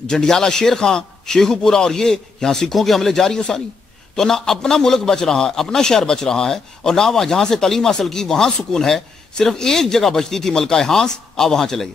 جنڈیالہ شیر خان، شیخو پورا اور یہ یہاں سکھوں کے حملے جاری ہو ساری۔ تو نہ اپنا ملک بچ رہا ہے، اپنا شہر بچ رہا ہے، اور نہ وہاں، جہاں سے تعلیم حاصل کی، وہاں سکون ہے۔ صرف ایک جگہ بچتی تھی، ملکہ ہانس آپ وہاں چلے گئے۔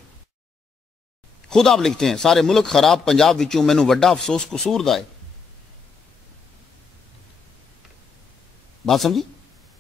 خود آپ لکھتے ہیں، سارے ملک خراب، پنجاب وچوں مینو وڈا افسوس، قصور دائے بات سمجھی؟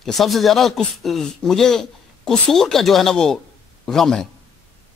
کہ سب سے زیادہ مجھے قصور کا جو ہے نا وہ غم ہے۔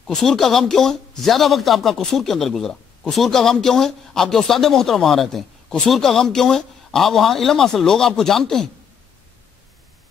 قصور کا غم کیوں ہے؟ زیادہ وقت آپ کا قصور کے اندر گزرا۔ قصور کا غم کیوں ہے؟ آپ کے استاد محترم وہاں رہتے ہیں۔ قصور کا غم کیوں ہے؟ آپ وہاں علم حاصل، لوگ آپ کو جانتے ہیں۔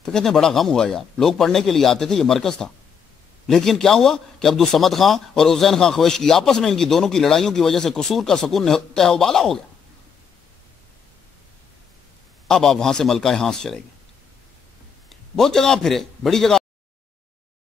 تو کہتے ہیں بڑا غم ہوا یار۔ لوگ پڑھنے کے لیے آتے تھے، یہ مرکز تھا۔ لیکن کیا ہوا کہ عبد السمد خان اور حسین خان خویش کی آپس میں ان کی دونوں کی لڑائیوں کی وجہ سے قصور کا سکون بالا ہو گیا۔ اب آپ وہاں سے ملکہ ہانس چلے گئے۔ بہت جگہ پھرے، بڑی جگہ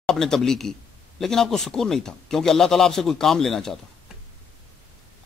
آپ نے تبلیغ کی، لیکن آپ کو سکون نہیں تھا، کیونکہ اللہ تعالیٰ آپ سے کوئی کام لینا چاہتا۔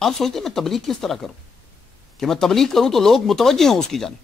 آپ سوچتے میں تبلیغ کس طرح کروں؟ کہ میں تبلیغ کروں تو لوگ متوجہ ہوں اس کی جانے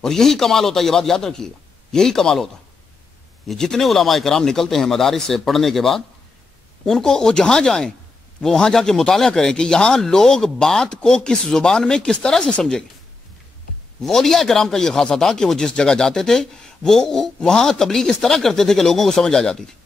اور یہی کمال ہوتا ہے، یہ بات یاد رکھیے گا۔ یہی کمال ہوتا ہے۔ یہ جتنے علماء کرام نکلتے ہیں مدارس سے پڑھنے کے بعد، ان کو وہ جہاں جائیں، وہ وہاں جا کے مطالعہ کریں کہ یہاں لوگ بات کو کس زبان میں کس طرح سے سمجھیں گے۔ ولیاء کرام کا یہ خاصا تھا کہ وہ جس جگہ جاتے تھے، وہ وہاں تبلیغ اس طرح کرتے تھے کہ لوگوں کو سمجھ آ جاتی تھی۔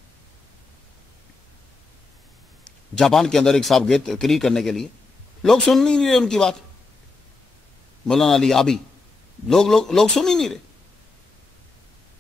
جاپان کے اندر ایک صاحب گئے تقریر کرنے کے لیے۔ لوگ سن نہیں رہے ان کی بات۔ مولانا علی آبی۔ لوگ لوگ لوگ سن ہی نہیں رہے۔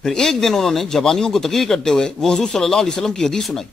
پھر ایک دن انہوں نے جاپانیوں کو تقریر کرتے ہوئے وہ حضور صلی اللہ علیہ وسلم کی حدیث سنائی۔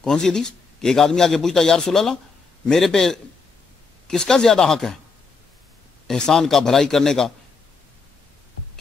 کون سی حدیث؟ کہ ایک آدمی آگے پوچھتا یا رسول اللہ، میرے پہ کس کا زیادہ حق ہے؟ احسان کا، بھلائی کرنے کا۔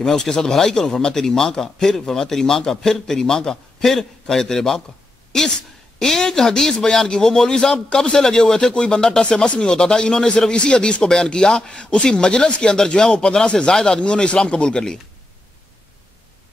کہ میں اس کے ساتھ بھلائی کروں فرما تیری ماں کا، پھر فرما تیری ماں کا، پھر تیری ماں کا، پھر کہا تیرے باپ کا۔ اس ایک حدیث بیان کی، وہ مولوی صاحب کب سے لگے ہوئے تھے؟ کوئی بندہ ٹس سے مس نہیں ہوتا تھا، انہوں نے صرف اسی حدیث کو بیان کیا، اسی مجلس کے اندر جو ہے وہ پندرہ سے زائد آدمیوں نے اسلام قبول کر لیا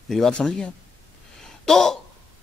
میری بات سمجھ گیا تو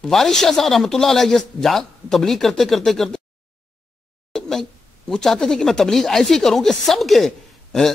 وارث شاہ صاحب رحمۃ اللہ علیہ یہ تبلیغ کرتے کرتے کرتے میں وہ چاہتے تھے کہ میں تبلیغ ایسی کروں کہ سب کے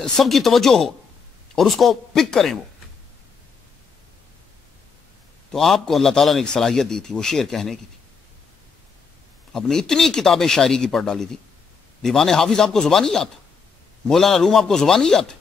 سب کی توجہ ہو اور اس کو پک کریں وہ۔ تو آپ کو اللہ تعالیٰ نے ایک صلاحیت دی تھی، وہ شعر کہنے کی تھی۔ آپ نے اتنی کتابیں شاعری کی پڑھ ڈالی تھی۔ دیوان حافظ آپ کو زبانی یاد تھا۔ مولانا روم آپ کو زبانی یاد تھے۔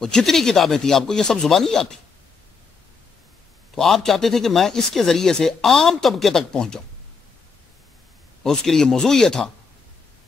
وہ جتنی کتابیں تھیں آپ کو، یہ سب زبانی یاد تھی۔ تو آپ چاہتے تھے کہ میں اس کے ذریعے سے عام طبقے تک پہنچ جاؤں۔ اور اس کے لیے موضوع یہ تھا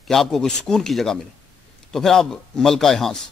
کہ آپ کو کوئی سکون کی جگہ ملے۔ تو پھر آپ ملکہ ہانس۔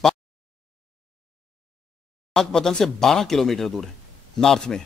پاک پتن سے بارہ کلومیٹر دور ہے۔ نارتھ میں۔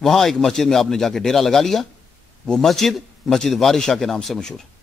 وہاں ایک مسجد میں آپ نے جا کے ڈیرا لگا لیا۔ وہ مسجد مسجد وارشا کے نام سے مشہور۔ ہے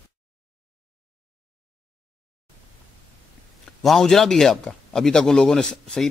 وہاں اجرا بھی ہے آپ کا۔ ابھی تک ان لوگوں نے صحیح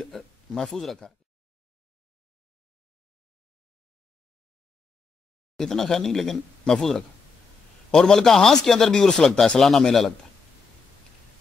محفوظ رکھا۔ ہے اتنا خیر نہیں، لیکن محفوظ رکھا۔ اور ملکہ ہانس کے اندر بھی عرس لگتا ہے، سالانہ میلہ لگتا ہے۔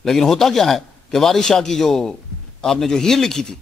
لیکن ہوتا کیا ہے کہ وارث شاہ کی جو آپ نے جو ہیر لکھی تھی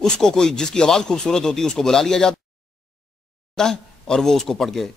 اس کو کوئی جس کی آواز خوبصورت ہوتی ہے، اس کو بلا لیا جاتا ہے اور وہ اس کو پڑھ کے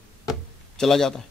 چلا جاتا ہے۔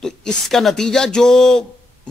تو اس کا نتیجہ جو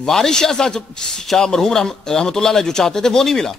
وارث شاہ شاہ مرحوم رحمت اللہ علیہ جو چاہتے تھے، وہ نہیں ملا۔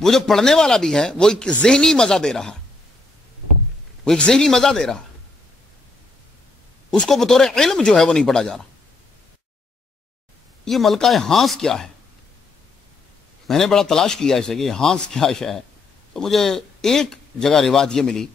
وہ جو پڑھنے والا بھی ہے، وہ ایک ذہنی مزہ دے رہا۔ وہ ایک ذہنی مزہ دے رہا۔ اس کو بطور علم جو ہے، وہ نہیں پڑھا جا رہا۔ یہ ملکہ ہانس کیا ہے؟ میں نے بڑا تلاش کیا اسے کہ ہانس کیا شہ ہے۔ تو مجھے ایک جگہ روایت یہ ملی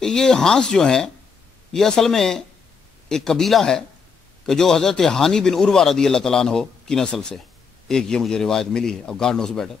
کہ یہ ہانس جو ہیں، یہ اصل میں ایک قبیلہ ہے کہ جو حضرت ہانی بن عروا رضی اللہ تعالیٰ عنہ کی نسل سے۔ ایک یہ مجھے روایت ملی ہے، اب گارڈ نوز بیٹر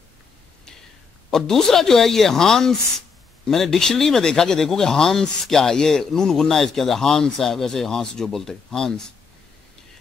اور دوسرا جو ہے، یہ ہانس، میں نے ڈکشنری میں دیکھا کہ دیکھو کہ ہانس کیا ہے۔ یہ نون گنا ہے اس کے اندر، ہانس ہے، ویسے ہانس جو بولتے ہانس۔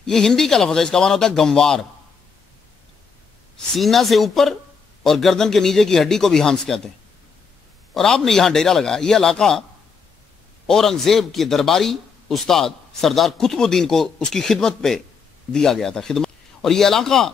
یہ ہندی کا لفظ ہے، اس کا معنی ہوتا ہے گموار۔ سینا سے اوپر اور گردن کے نیچے کی ہڈی کو بھی ہانس کہتے ہیں۔ اور آپ نے یہاں ڈیرا لگایا، یہ علاقہ اورنگزیب کی درباری استاد سردار قطب الدین کو اس کی خدمت پہ دیا گیا تھا، خدمت۔ اور یہ علاقہ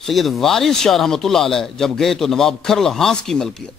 سید وارث شاہ رحمت اللہ علیہ جب گئے تو نواب کھرل ہانس کی ملکیت۔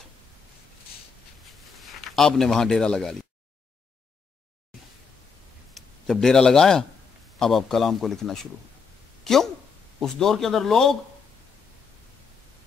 آپ نے وہاں ڈیرا لگا لی جب ڈیرا لگایا، اب آپ کلام کو لکھنا شروع۔ کیوں؟ اس دور کے اندر لوگ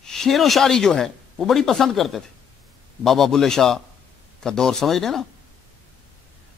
شیر و شاعری جو ہے، وہ بڑی پسند کرتے تھے۔ بابا بلے شاہ کا دور سمجھ رہے نا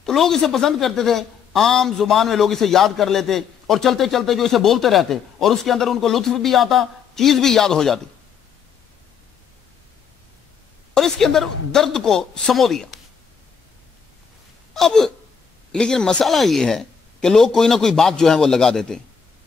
تو لوگ اسے پسند کرتے تھے، عام زبان میں لوگ اسے یاد کر لیتے اور چلتے چلتے جو اسے بولتے رہتے اور اس کے اندر ان کو لطف بھی آتا، چیز بھی یاد ہو جاتی۔ اور اس کے اندر درد کو سمو دیا۔ اب لیکن مسئلہ یہ ہے کہ لوگ کوئی نہ کوئی بات جو ہے وہ لگا دیتے۔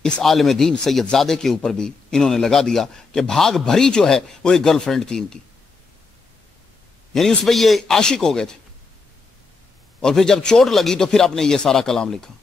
اس عالم دین سید زادے کے اوپر بھی انہوں نے لگا دیا کہ بھاگ بھری جو ہے وہ ایک گرل فرینڈ تھی ان کی۔ یعنی اس پہ یہ عاشق ہو گئے تھے۔ اور پھر جب چوٹ لگی تو پھر آپ نے یہ سارا کلام لکھا۔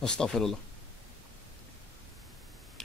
استغفر اللہ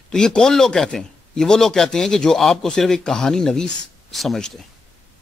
تو یہ کون لوگ کہتے ہیں؟ یہ وہ لوگ کہتے ہیں کہ جو آپ کو صرف ایک کہانی نویس سمجھتے ہیں،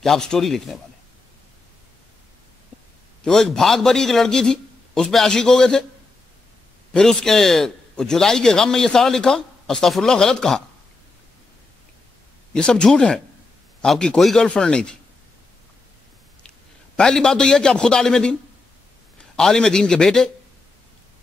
کہ آپ سٹوری لکھنے والے کہ وہ ایک بھاگ بھری ایک لڑکی تھی، اس پہ عاشق ہو گئے تھے۔ پھر اس کے جدائی کے غم میں یہ سارا لکھا استغفر اللہ غلط کہا۔ یہ سب جھوٹ ہے۔ آپ کی کوئی گرل فرینڈ نہیں تھی۔ پہلی بات تو یہ کہ آپ خود عالم دین عالم دین کے بیٹے،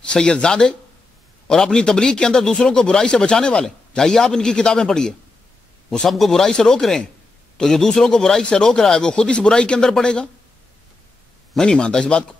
سید زادے اور اپنی تبلیغ کے اندر دوسروں کو برائی سے بچانے والے۔ جائیے آپ ان کی کتابیں پڑھیے۔ وہ سب کو برائی سے روک رہے ہیں۔ تو جو دوسروں کو برائی سے روک رہا ہے، وہ خود اس برائی کے اندر پڑے گا؟ میں نہیں مانتا اس بات کو۔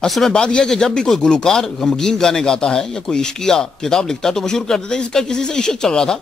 اصل میں بات یہ ہے کہ جب بھی کوئی گلوکار غمگین گانے گاتا ہے یا کوئی عشقیہ کتاب لکھتا ہے تو مشہور کر دیتے اس کا کسی سے عشق چل رہا تھا۔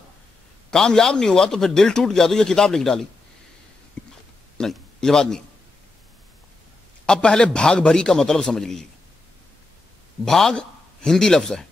کامیاب نہیں ہوا تو پھر دل ٹوٹ گیا تو یہ کتاب لکھ ڈالی۔ نہیں، یہ بات نہیں۔ اب پہلے بھاگ بھری کا مطلب سمجھ لیجیے بھاگ ہندی لفظ ہے۔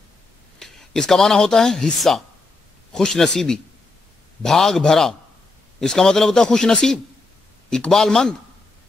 اس کا معنی ہوتا ہے حصہ، خوش نصیبی۔ بھاگ بھرا، اس کا مطلب ہوتا ہے خوش نصیب۔ اقبال مند،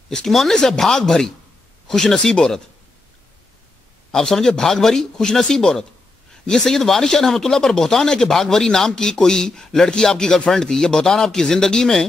اس کی موننے سے بھاگ بھری، خوش نصیب عورت۔ آپ سمجھے، بھاگ بھری، خوش نصیب عورت۔ یہ سید وارش رحمۃ اللہ پر بہتان ہے کہ بھاگ بھری نام کی کوئی لڑکی آپ کی گرل فرینڈ تھی، یہ بہتان آپ کی زندگی میں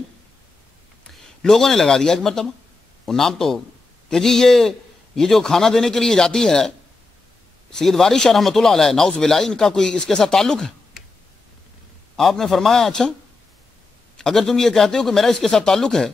لوگوں نے لگا دیا ایک مرتبہ۔ وہ نام تو کہ جی یہ یہ جو کھانا دینے کے لیے جاتی ہے، سید وارش رحمۃ اللہ علیہ ناؤس ولائی ان کا کوئی، اس کے ساتھ تعلق ہے؟ آپ نے فرمایا اچھا اگر تم یہ کہتے ہو کہ میرا اس کے ساتھ تعلق ہے،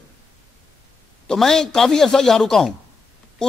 تو میں کافی عرصہ یہاں رکا ہوں۔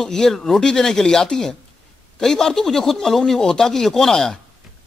یہ روٹی دینے کے لیے آتی ہے۔ کئی بار تو مجھے خود معلوم نہیں ہوتا کہ یہ کون آیا ہے۔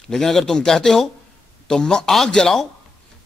لیکن اگر تم کہتے ہو، تو آگ جلاؤ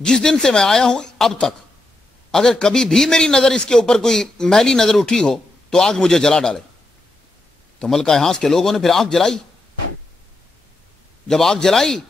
جس دن سے میں آیا ہوں، اب تک۔ اگر کبھی بھی میری نظر اس کے اوپر کوئی محلی نظر اٹھی ہو تو آگ مجھے جلا ڈالے۔ تو ملکہ ہانس کے لوگوں نے پھر آگ جلائی۔ جب آگ جلائی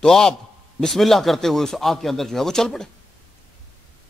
تو آپ بسم اللہ کرتے ہوئے اس آگ کے اندر جو ہے وہ چل پڑے۔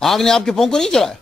آگ نے آپ کے پاؤں کو نہیں چلایا۔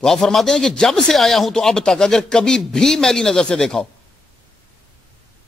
تو آپ فرماتے ہیں کہ جب سے آیا ہوں تو اب تک اگر کبھی بھی میلی نظر سے دیکھا ہو۔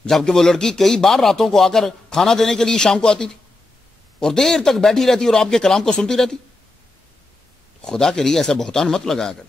جبکہ وہ لڑکی کئی بار راتوں کو آ کر کھانا دینے کے لیے شام کو آتی تھی۔ اور دیر تک بیٹھی رہتی اور آپ کے کلام کو سنتی رہتی۔ خدا کے لیے ایسا بہتان مت لگایا کر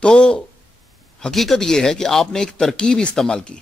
تو حقیقت یہ ہے کہ آپ نے ایک ترکیب استعمال کی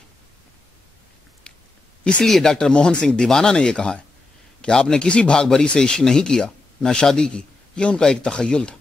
اس لیے ڈاکٹر موہن سنگھ دیوانہ نے یہ کہا ہے کہ آپ نے کسی بھاگ بری سے عشق نہیں کیا، نہ شادی کی۔ یہ ان کا ایک تخیل تھا۔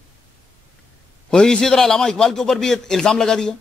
وہی اسی طرح علامہ اقبال کے اوپر بھی الزام لگا دیا۔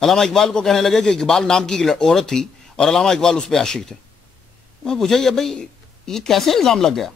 علامہ اقبال کو کہنے لگے کہ اقبال نام کی عورت تھی اور علامہ اقبال اس پہ عاشق تھے۔ میں پوچھا، یہ بھائی، یہ کیسے الزام لگ گیا؟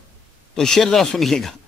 تو شعر ذرا سنیے گا۔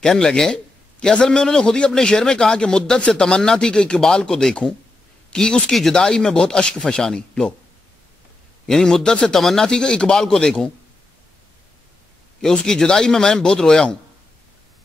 کہنے لگے کہ اصل میں انہوں نے خود ہی اپنے شعر میں کہا کہ مدت سے تمنا تھی کہ اقبال کو دیکھوں کہ اس کی جدائی میں بہت اشک فشانی۔ لو۔ یعنی مدت سے تمنا تھی کہ اقبال کو دیکھوں کہ اس کی جدائی میں میں بہت رویا ہوں۔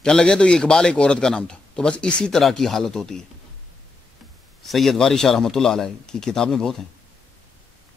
کہنے لگے تو یہ اقبال ایک عورت کا نام تھا۔ تو بس اسی طرح کی حالت ہوتی ہے۔ سید واری شاہ رحمۃ اللہ علیہ کی کتابیں بہت ہیں۔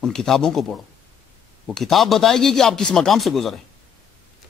ان کتابوں کو پڑھو۔ وہ کتاب بتائے گی کہ آپ کس مقام سے گزرے۔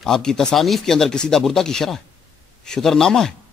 آپ کی تصانیف کے اندر کسی دا بردہ کی شرح ہے۔ شتر نامہ ہے۔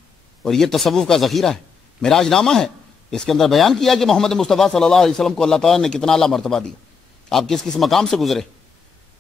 اور یہ تصوف کا ذخیرہ ہے مراج نامہ ہے۔ اس کے اندر بیان کیا کہ محمد مصطفیٰ صلی اللہ علیہ وسلم کو اللہ تعالیٰ نے کتنا اللہ مرتبہ دیا۔ آپ کس کس مقام سے گزرے؟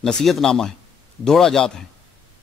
نصیحت نامہ ہے، دوڑا جات ہے۔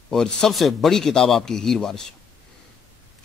اور سب سے بڑی کتاب آپ کی ہیر وارش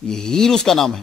یہ ہیر اس کا نام ہے۔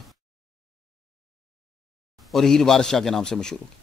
اور ہیر وارس شاہ کے نام سے مشہور ہوگی۔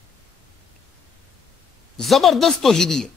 زبردست تو ہی ہے۔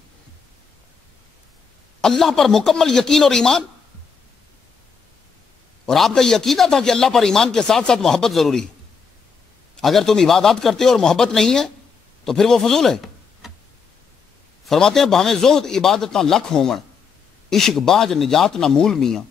اللہ پر مکمل یقین اور ایمان۔ اور آپ کا یہ عقیدہ تھا کہ اللہ پر ایمان کے ساتھ ساتھ محبت ضروری ہے۔ اگر تم عبادات کرتے ہو اور محبت نہیں ہے، تو پھر وہ فضول ہے۔ فرماتے ہیں، بھاویں زہد عبادت نہ لکھ ہومن، عشق باج نجات نہ مول میاں۔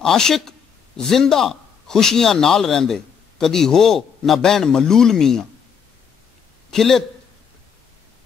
عاشق زندہ خوشیاں نال رہندے، کدی ہو نہ بین ملول میاں۔ کھلے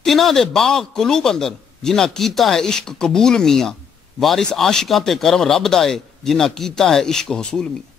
تنا دے باغ قلوب اندر جنہ کیتا ہے عشق قبول میاں، وارث عاشقاں تے کرم رب دائے جنہ کیتا ہے عشق حصول میاں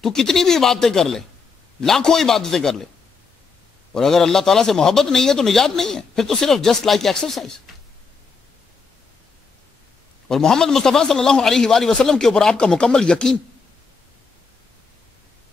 تو کتنی بھی عبادتیں کر لے، لاکھوں عبادتیں کر لے۔ اور اگر اللہ تعالیٰ سے محبت نہیں ہے تو نجات نہیں ہے۔ پھر تو صرف جسٹ لائک ایکسرسائز اور محمد مصطفیٰ صلی اللہ علیہ وآلہ وسلم کے اوپر آپ کا مکمل یقین،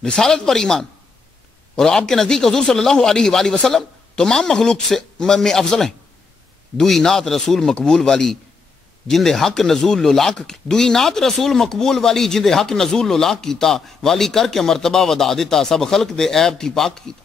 رسالت پر ایمان۔ اور آپ کے نزدیک حضور صلی اللہ علیہ وآلہ وسلم تمام مخلوق سے میں افضل ہیں۔ دوئی نات رسول مقبول والی جند حق نزول لولاک دوئی نات رسول مقبول والی جند حق نزول لولاک کیتا، والی کر کے مرتبہ ودا دیتا، سب خلق دے عیب تھی پاک کیتا۔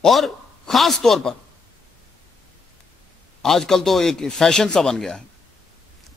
اور خاص طور پر آج کل تو ایک فیشن سا بن گیا ہے۔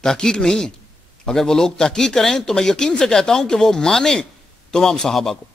تحقیق نہیں ہے۔ اگر وہ لوگ تحقیق کریں تو میں یقین سے کہتا ہوں کہ وہ مانے تمام صحابہ کو۔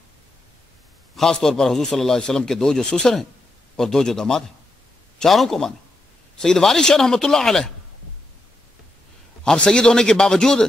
خاص طور پر حضور صلی اللہ علیہ وسلم کے دو جو سسر ہیں اور دو جو دماد ہیں، چاروں کو مانے۔ سید وارث شاہ رحمۃ اللہ علیہ۔ آپ سید ہونے کے باوجود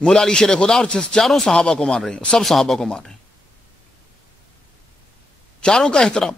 مولا علی شیر خدا اور چاروں صحابہ کو مان رہے ہیں، سب صحابہ کو مان رہے ہیں۔ چاروں کا احترام۔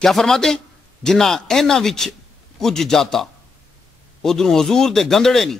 کیا فرماتے ہیں؟ جنہ اینا وچ کچھ جاتا، ادھر حضور دے گندڑے نہیں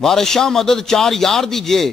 وارشاہ مدد چار یار دی جے،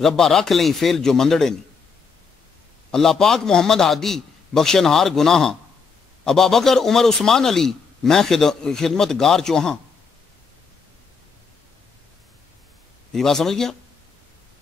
ربا رکھ لیں فیل جو مندڑے نہیں اللہ پاک محمد ہادی بخشن ہار گناہ ابا بکر، عمر، عثمان علی میں خدمت گار چوہاں یہ بات سمجھ گیا؟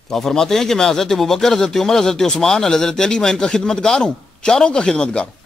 تو آپ فرماتے ہیں کہ میں حضرت بکر، حضرت عمر، حضرت عثمان، حضرت علی، میں ان کا خدمت گار ہوں، چاروں کا خدمت گار ہوں۔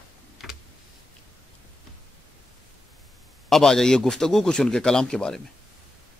اب آ جائیے گفتگو کچھ ان کے کلام کے بارے میں،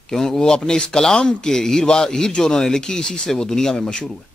کہ وہ اپنے اس کلام کے ہیر ہیر جو انہوں نے لکھی، اسی سے وہ دنیا میں مشہور ہوئے۔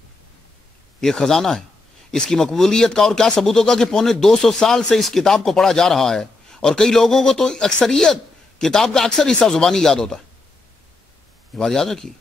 یہ خزانہ ہے۔ اس کی مقبولیت کا اور کیا ثبوت ہوگا کہ پونے دو سو سال سے اس کتاب کو پڑھا جا رہا ہے؟ اور کئی لوگوں کو تو اکثریت کتاب کا اکثر حصہ زبانی یاد ہوتا ہے۔ یہ بات یاد رکھیے۔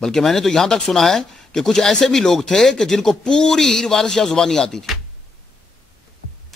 بلکہ میں نے تو یہاں تک سنا ہے کہ کچھ ایسے بھی لوگ تھے کہ جن کو پوری ہیر وارث یا زبانی آتی تھی۔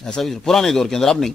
ایسا بھی پرانے دور کے اندر اب نہیں۔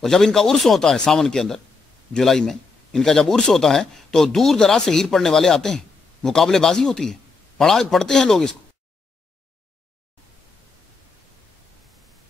اور جب ان کا عرس ہوتا ہے ساون کے اندر، جولائی میں، ان کا جب عرس ہوتا ہے تو دور دراز سے ہیر پڑھنے والے آتے ہیں۔ مقابلے بازی ہوتی ہے۔ پڑھا، پڑھتے ہیں لوگ اس کو۔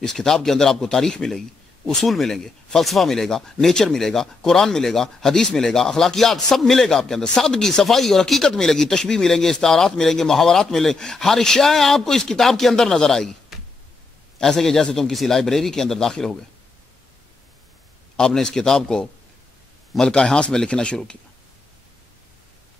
اس کتاب کے اندر آپ کو تاریخ ملے گی۔ اصول ملیں گے، فلسفہ ملے گا نیچر ملے گا، قرآن ملے گا، حدیث ملے گا، اخلاقیات سب ملے گا آپ کے اندر، سادگی، صفائی اور حقیقت ملے گی تشبیح ملیں گے، استعارات ملیں گے، محاورات ملیں گے، ہر شے آپ کو اس کتاب کے اندر نظر آئے گی۔ ایسے کہ جیسے تم کسی لائبریری کے اندر داخل ہو گئے، آپ نے اس کتاب کو ملکہ ہانس میں لکھنا شروع کیا۔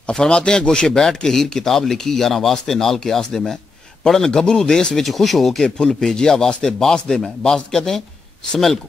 اب فرماتے ہیں، گوشے بیٹھ کے ہیر کتاب لکھی، یارہ واسطے نال کے آسدے میں، پڑھن گبرو دیس وچ خوش ہو کے پھول بھیجیا، واسطے باس دے میں، باس کہتے ہیں سمیل کو۔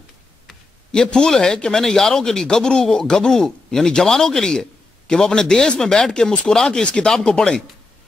یہ پھول ہے کہ میں نے یاروں کے لیے، گبرو گبرو یعنی جوانوں کے لیے کہ وہ اپنے دیس میں بیٹھ کے مسکرا کے اس کتاب کو پڑھیں۔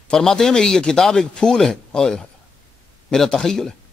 فرماتے ہیں، میری یہ کتاب ایک پھول ہے۔ میرا تخیل ہے۔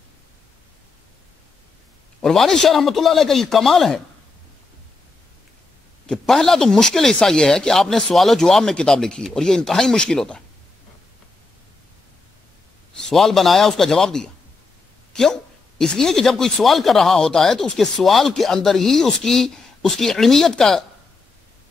اور وارث شاہ رحمۃ اللہ علیہ کا یہ کمال ہے کہ پہلا تو مشکل حصہ یہ ہے کہ آپ نے سوال و جواب میں کتاب لکھی اور یہ انتہائی مشکل ہوتا ہے۔ سوال بنایا، اس کا جواب دیا۔ کیوں؟ اس لیے کہ جب کوئی سوال کر رہا ہوتا ہے تو اس کے سوال کے اندر ہی اس کی اس کی علمیت کا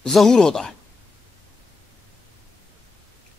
ظہور ہوتا ہے۔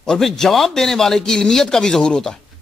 اور پھر جواب دینے والے کی علمیت کا بھی ظہور ہوتا ہے۔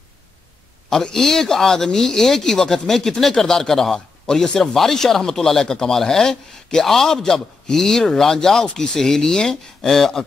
اب ایک آدمی ایک ہی وقت میں کتنے کردار کر رہا ہے؟ اور یہ صرف وارث شاہ رحمۃ اللہ علیہ کا کمال ہے کہ آپ جب ہیر رانجا، اس کی سہیلیاں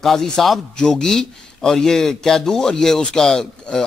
قاضی صاحب، جوگی اور یہ قیدو اور یہ اس کا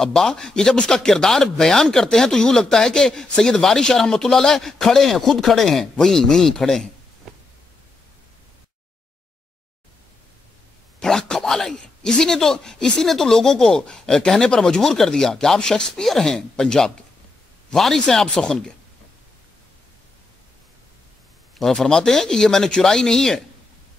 ابا، یہ جب اس کا کردار بیان کرتے ہیں تو یوں لگتا ہے کہ سید وارث شاہ رحمۃ اللہ علیہ کھڑے ہیں، خود کھڑے ہیں، وہیں وہیں کھڑے ہیں۔ بڑا کمال ہے یہ۔ اسی نے تو، اسی نے تو لوگوں کو کہنے پر مجبور کر دیا کہ آپ شیکسپیئر ہیں پنجاب کے۔ وارث ہیں آپ سخن کے۔ اور فرماتے ہیں کہ یہ میں نے چرائی نہیں ہے۔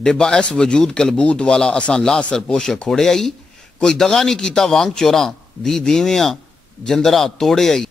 ڈبا ایس وجود کلبود والا اسان لا سر پوش کھوڑے آئی۔ کوئی دگا نہیں کیتا وانگ چوراں، دی دیویاں، جندرا توڑے آئی۔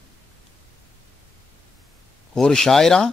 اور شاعراں،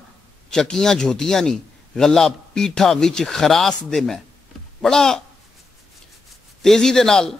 چکیاں جھوتیاں نہیں غلہ پیٹھا وچ خراس دے میں۔ بڑا تیزی دے نال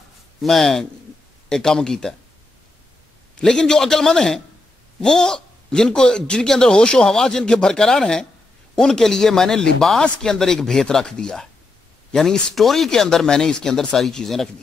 میں ایک کام کیتا ہے۔ لیکن جو عقل مند ہیں، وہ جن کو، جن کے اندر ہوش و ہوا، جن کے برقرار ہیں ان کے لیے میں نے لباس کے اندر ایک بھیت رکھ دیا ہے۔ یعنی اسٹوری کے اندر میں نے اس کے اندر ساری چیزیں رکھ دی۔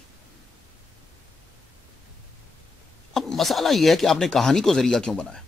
اب مسئلہ یہ ہے کہ آپ نے کہانی کو ذریعہ کیوں بنایا؟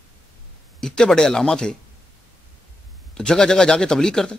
اتنے بڑے علامہ تھے۔ تو جگہ جگہ جا کے تبلیغ کرتے۔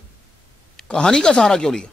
کہانی کا سہارا کیوں لیا؟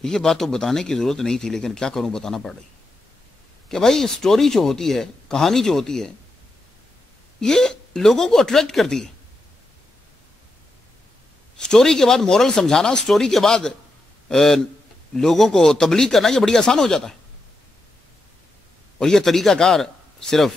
تو یہ بات تو بتانے کی ضرورت نہیں تھی، لیکن کیا کروں بتانا پڑ رہی۔ کہ بھائی اسٹوری جو ہوتی ہے، کہانی جو ہوتی ہے، یہ لوگوں کو اٹریکٹ کرتی ہے۔ سٹوری کے بعد مورل سمجھانا سٹوری کے بعد لوگوں کو تبلیغ کرنا یہ بڑی آسان ہو جاتا ہے۔ اور یہ طریقہ کار صرف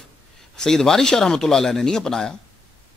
سید وارث شاہ رحمۃ اللہ علیہ نے نہیں اپنایا،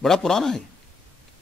بڑا پرانا ہے۔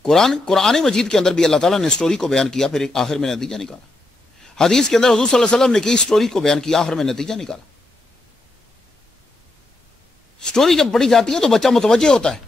قرآن قرآن مجید کے اندر بھی اللہ تعالیٰ نے سٹوری کو بیان کیا، پھر آخر میں نتیجہ نکالا۔ حدیث کے اندر حضور صلی اللہ علیہ وسلم نے کی سٹوری کو بیان کیا، آخر میں نتیجہ نکالا۔ سٹوری جب پڑھی جاتی ہے تو بچہ متوجہ ہوتا ہے۔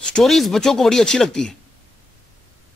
سٹوریز بچوں کو بڑی اچھی لگتی ہے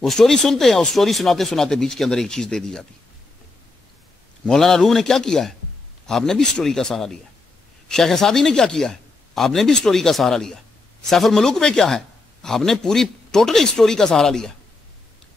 وہ سٹوری سنتے ہیں اور سٹوری سناتے سناتے بیچ کے اندر ایک چیز دے دی جاتی مولانا روح نے کیا کیا ہے؟ آپ نے بھی سٹوری کا سہارا لیا شیخ سادی نے کیا کیا ہے؟ آپ نے بھی سٹوری کا سہارا لیا سیف الملوک میں کیا ہے؟ آپ نے پوری ٹوٹل ایک سٹوری کا سہارا لیا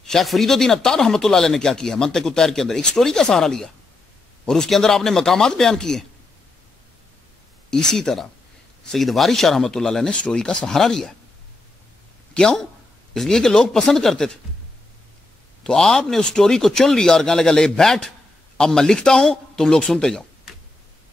شیخ فرید الدین اتار رحمۃ اللہ علیہ نے کیا کیا منطق الطیر کے اندر ایک سٹوری کا سہارا لیا اور اس کے اندر آپ نے مقامات بیان کیے اسی طرح سید واری شاہ رحمۃ اللہ علیہ نے سٹوری کا سہارا لیا کیوں؟ اس لیے کہ لوگ پسند کرتے تھے۔ تو آپ نے اس سٹوری کو چن لیا اور کہنے لگا، لے بیٹھ، اب میں لکھتا ہوں، تم لوگ سنتے جاؤ۔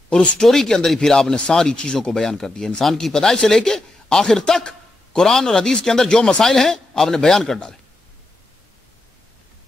اور اس سٹوری کے اندر ہی پھر آپ نے ساری چیزوں کو بیان کر دیا۔ انسان کی پیدائش سے لے کے آخر تک قرآن اور حدیث کے اندر جو مسائل ہیں آپ نے بیان کر ڈالے۔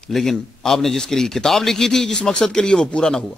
لیکن آپ نے جس کے لیے کتاب لکھی تھی، جس مقصد کے لیے وہ پورا نہ ہوا۔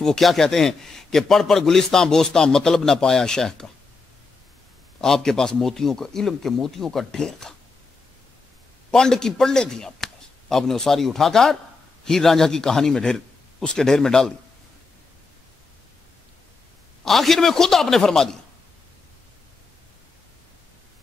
وہ کیا کہتے ہیں کہ پڑھ پڑھ گلستان بوستان مطلب نہ پایا شیخ کا۔ آپ کے پاس موتیوں کا، علم کے موتیوں کا ڈھیر تھا۔ پنڈ کی پنڈے تھیں آپ۔ آپ نے وہ ساری اٹھا کر ہیر رانجھا کی کہانی میں ڈھیر اس کے ڈھیر میں ڈال دی۔ آخر میں خود آپ نے فرما دیا۔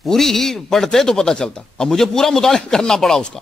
پوری ہی پڑھتے تو پتا چلتا۔ اب مجھے پورا مطالعہ کرنا پڑا اس کا۔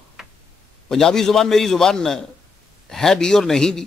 پنجابی زبان میری زبان ہے بھی اور نہیں بھی۔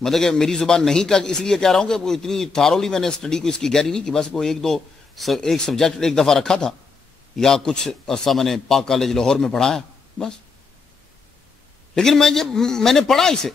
مطلب کہ میری زبان نہیں کا اس لیے کہہ رہا ہوں کہ وہ اتنی تھارولی میں نے اسٹڈی کو اس کی گہری نہیں کی۔ بس وہ ایک دو ایک سبجیکٹ ایک دفعہ رکھا تھا۔ یا کچھ عرصہ میں نے پاک کالج لاہور میں پڑھایا۔ بس۔ لیکن میں جب میں نے پڑھا اسے۔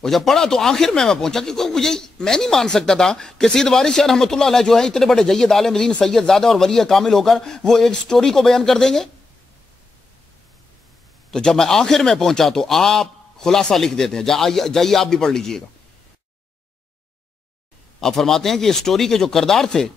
اور جب پڑھا تو آخر میں میں پہنچا کیونکہ مجھے میں نہیں مان سکتا تھا کہ سید وارث شاہ رحمۃ اللہ علیہ جو ہے اتنے بڑے جید عالم دین سید زادہ اور ولی کامل ہو کر وہ ایک سٹوری کو بیان کر دیں گے۔ تو جب میں آخر میں پہنچا تو آپ خلاصہ لکھ دیتے ہیں۔ جائیے آپ بھی پڑھ لیجیے گا۔ آپ فرماتے ہیں کہ یہ سٹوری کے جو کردار تھے،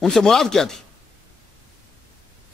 ان سے مراد کیا تھی؟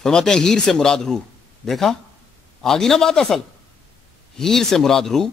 فرماتے ہیں ہیر سے مراد روح۔ دیکھا؟ آگی نا بات اصل ہیر سے مراد روح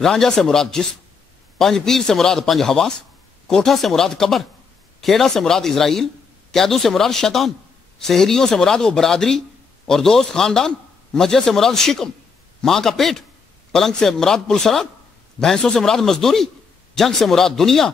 رانجا سے مراد جسم پنج پیر سے مراد پنج حواس کوٹھا سے مراد قبر کھیڑا سے مراد اسرائیل قیدو سے مراد شیطان سہیلیوں سے مراد وہ برادری اور دوست خاندان مسجد سے مراد شکم ماں کا پیٹ پلنگ سے مراد پلسرات بھینسوں سے مراد مزدوری جنگ سے مراد دنیا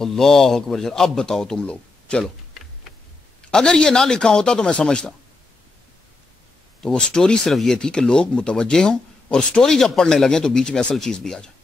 اللہ اکبر اب بتاؤ تم لوگ چلو اگر یہ نہ لکھا ہوتا تو میں سمجھتا تو وہ سٹوری صرف یہ تھی کہ لوگ متوجہ ہوں اور سٹوری جب پڑھنے لگے تو بیچ میں اصل چیز بھی آ جائے۔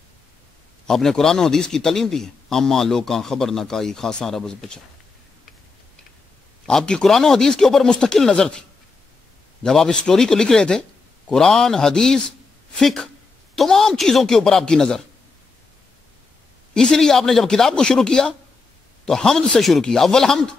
آپ نے قرآن و حدیث کی تعلیم دی ہے۔ اما لوکاں خبر نہ کائی خاصا ربز بچا آپ کی قرآن و حدیث کے اوپر مستقل نظر تھی۔ جب آپ اس سٹوری کو لکھ رہے تھے، قرآن، حدیث فک تمام چیزوں کے اوپر آپ کی نظر۔ اسی لیے آپ نے جب کتاب کو شروع کیا تو حمد سے شروع کیا۔ اول حمد۔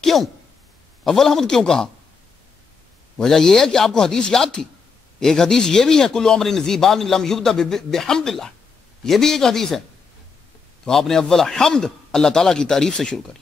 کیوں؟ اول حمد کیوں کہا؟ وجہ یہ ہے کہ آپ کو حدیث یاد تھی۔ ایک حدیث یہ بھی ہے کلو عمر نزیبان لم یبدا بحمد اللہ یہ بھی ایک حدیث ہے۔ تو آپ نے اول حمد اللہ تعالیٰ کی تعریف سے شروع کری۔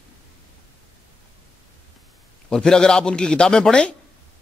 اور پھر اگر آپ ان کی کتابیں پڑھیں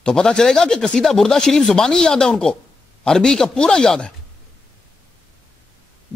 تو پتا چلے گا کہ قصیدہ بردہ شریف زبانی یاد ہے ان کو۔ عربی کا پورا یاد ہے۔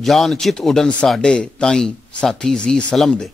جان چت اڈن ساڈے تائیں ساتھی زی سلم دے۔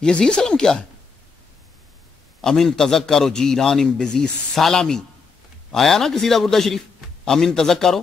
یہ زی سلم کیا ہے؟ امین تزک کرو جی ران بزی سالامی آیا نا قصیدہ بردہ شریف؟ امین تزک کرو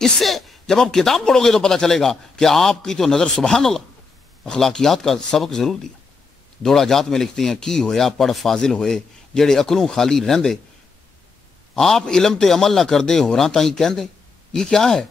اس سے جب آپ کتاب پڑھو گے تو پتا چلے گا کہ آپ کی تو نظر سبحان اللہ۔ اخلاقیات کا سبق ضرور دیا۔ دوڑا جات میں لکھتے ہیں، کی ہویا، پڑھ فاضل ہوئے، جڑے اکلوں خالی رہندے۔ آپ علم تے عمل نہ کر دے ہو رہا تائیں کہندے۔ یہ کیا ہے؟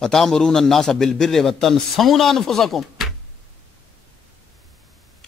اتامرون الناس بالبر و تنسون انفسکم۔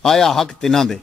آیا حق تنا دے۔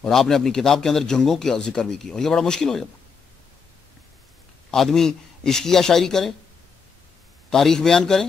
اور آپ نے اپنی کتاب کے اندر جنگوں کی ذکر بھی کیا۔ اور یہ بڑا مشکل ہو جاتا۔ آدمی عشقیہ شاعری کرے، تاریخ بیان کرے،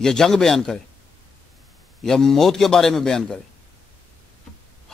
یا جنگ بیان کرے، یا موت کے بارے میں بیان کرے۔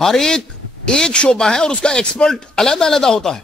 ہر ایک ایک شعبہ ہے اور اس کا ایکسپرٹ علیحدہ علیحدہ ہوتا ہے۔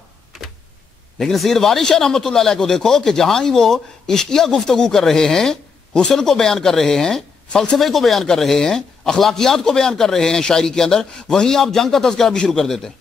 لیکن سید وارث شاہ رحمۃ اللہ علیہ کو دیکھو کہ جہاں ہی وہ عشقیہ گفتگو کر رہے ہیں، حسن کو بیان کر رہے ہیں فلسفے کو بیان کر رہے ہیں، اخلاقیات کو بیان کر رہے ہیں شاعری کے اندر، وہیں آپ جنگ کا تذکرہ بھی شروع کر دیتے ہیں۔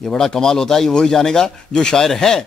یہ بڑا کمال ہوتا ہے، یہ وہی جانے گا جو شاعر ہے۔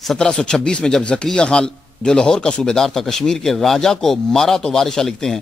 سترہ سو چھبیس میں جب زکریہ خان جو لاہور کا صوبے دار تھا، کشمیر کے راجا کو مارا تو وارشاہ لکھتے ہیں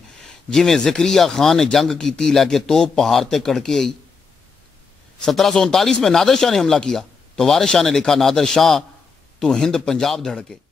جی زکریہ خان نے جنگ کی تھی کے تو پہاڑتے کڑکے آئی۔ سترہ سو انتالیس میں نادر شاہ نے حملہ کیا، تو وارث شاہ نے لکھا، نادر شاہ، تو ہند پنجاب دھڑکے۔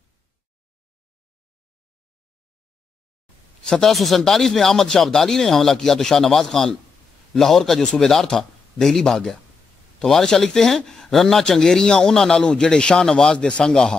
سترہ سو سینتالیس میں احمد شاہ عبدالی نے حملہ کیا تو شاہ نواز خان لاہور کا جو صوبے دار تھا، دہلی بھاگ گیا۔ تو وارث شاہ لکھتے ہیں، رنا چنگیریاں اونا نالوں جڑے شاہ نواز دے سنگ آہا۔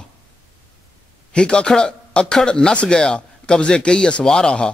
ہک اکھڑ اکھڑ نس گیا، قبضے کئی اسوار آہا۔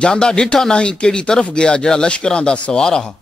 جاندہ ڈٹھا نہیں کیڑی طرف گیا جڑا لشکران دا سوار آہا۔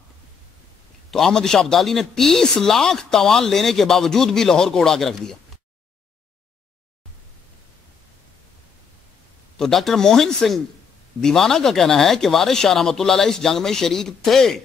تو احمد شاہ عبدالی نے تیس لاکھ توان لینے کے باوجود بھی لاہور کو اڑا کے رکھ دیا۔ تو ڈاکٹر موہن سنگھ دیوانہ کا کہنا ہے کہ وارث شاہ رحمت اللہ علیہ اس جنگ میں شریک تھے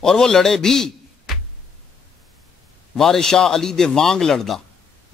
اور وہ لڑے بھی۔ وارث شاہ علی دے وانگ لڑدا۔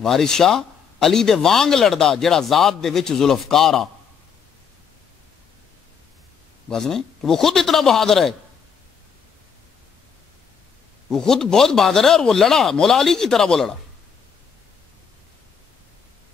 وارث شاہ علی دے وانگ لڑدا جڑا ذات دے وچ ذوالفقار آ۔ بس میں وہ خود اتنا بہادر ہے۔ وہ خود بہت بہادر ہے اور وہ لڑا، مولا علی کی طرح وہ لڑا۔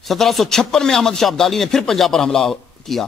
سترہ سو چھپن میں احمد شاہ عبدالی نے پھر پنجاب پر حملہ کیا۔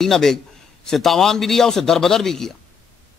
ادینہ بیگ سے تاوان بھی دیا، اسے در بدر بھی کیا۔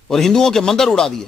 اور ہندوؤں کے مندر اڑا دیے۔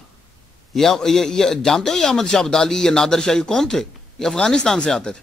یہ جانتے ہو یہ احمد شاہ عبدالی یہ نادر شاہ، یہ کون تھے؟ یہ افغانستان سے آتے تھے۔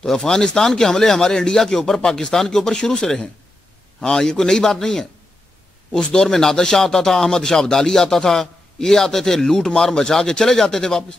تو افغانستان کے حملے ہمارے انڈیا کے اوپر، پاکستان کے اوپر شروع سے رہے۔ ہاں یہ کوئی نئی بات نہیں ہے۔ اس دور میں نادر شاہ آتا تھا، احمد شاہ عبدالی آتا تھا۔ یہ آتے تھے، لوٹ مار بچا کے چلے جاتے تھے واپس۔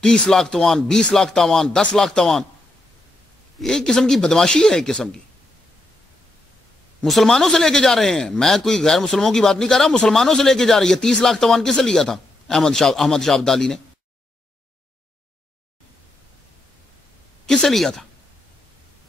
تیس لاکھ توان، بیس لاکھ توان، دس لاکھ توان۔ یہ قسم کی بدماشی ہے، ایک قسم کی۔ مسلمانوں سے لے کے جا رہے ہیں۔ میں کوئی غیر مسلموں کی بات نہیں کر رہا، مسلمانوں سے لے کے جا رہی ہے۔ تیس لاکھ توان کسے لیا تھا؟ احمد شاہ احمد شاہ عبدالی نے۔ کسے لیا تھا؟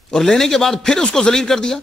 اور لینے کے بعد پھر اس کو ذلیل کر دیا؟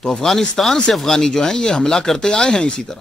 تو افغانستان سے افغانی جو ہیں، یہ حملہ کرتے آئے ہیں اسی طرح۔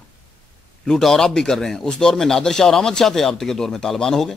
لوٹا اور آپ بھی کر رہے ہیں۔ اس دور میں نادر شاہ اور احمد شاہ تھے آپ کے دور میں طالبان ہو گئے۔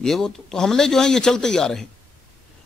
یہ وہ تو حملے جو ہیں، یہ چلتے ہی آ رہے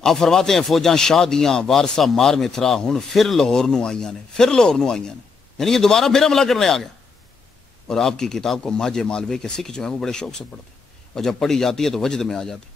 آپ فرماتے ہیں، فوجاں شاہ دیاں وارسا مار میں تھرا ہن پھر لاہور نو آئیاں نے، پھر لاہور نو آئیاں نے۔ یعنی یہ دوبارہ پھر حملہ کرنے آ گیا۔ اور آپ کی کتاب کو ماجے مالوے کے سکھ جو ہیں وہ بڑے شوق سے پڑھتے ہیں۔ اور جب پڑھی جاتی ہے تو وجد میں آ جاتی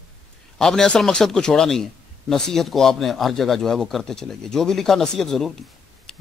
آپ نے اصل مقصد کو چھوڑا نہیں ہے۔ نصیحت کو آپ نے ہر جگہ جو ہے وہ کرتے چلے گئے۔ جو بھی لکھا نصیحت ضرور کی۔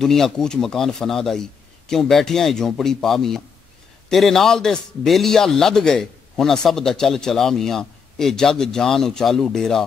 دنیا کوچ مکان فناد آئی۔ کیوں بیٹھیاں جھونپڑی پا میاں۔ تیرے نال دے بیلیا لد گئے۔ ہونا سب دا چل چلا میاں۔ اے جگ جان اچالو ڈیرا۔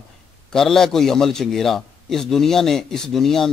کر لے کوئی عمل چنگیرا، اس دنیا نے اس دنیا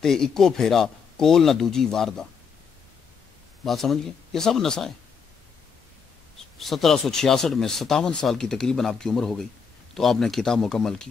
تے اکو پھیرا، کول نہ دوجی واردہ۔ بات سمجھ گئے؟ یہ سب نسا ہے۔ سترہ سو چھیاسٹھ میں ستاون سال کی تقریباً آپ کی عمر ہو گئی، تو آپ نے کتاب مکمل کی۔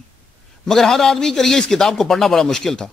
مگر ہر آدمی کے لیے اس کتاب کو پڑھنا بڑا مشکل تھا۔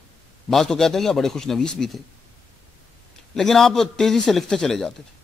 بعض تو کہتے ہیں کہ بڑے خوش نویس بھی تھے۔ لیکن آپ تیزی سے لکھتے چلے جاتے تھے۔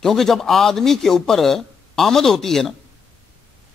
کیونکہ جب آدمی کے اوپر آمد ہوتی ہے نا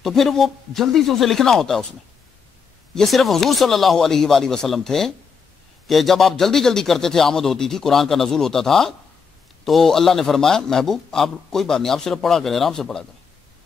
تو پھر وہ جلدی سے اسے لکھنا ہوتا ہے اس نے یہ صرف حضور صلی اللہ علیہ وآلہ وسلم تھے کہ جب آپ جلدی جلدی کرتے تھے، آمد ہوتی تھی، قرآن کا نزول ہوتا تھا، تو اللہ نے فرمایا، محبوب، آپ کوئی بات نہیں، آپ صرف پڑھا کریں، آرام سے پڑھا کریں۔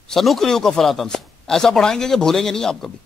سنوکریو کا فراتن سے۔ ایسا پڑھائیں گے کہ بھولیں گے نہیں آپ کبھی۔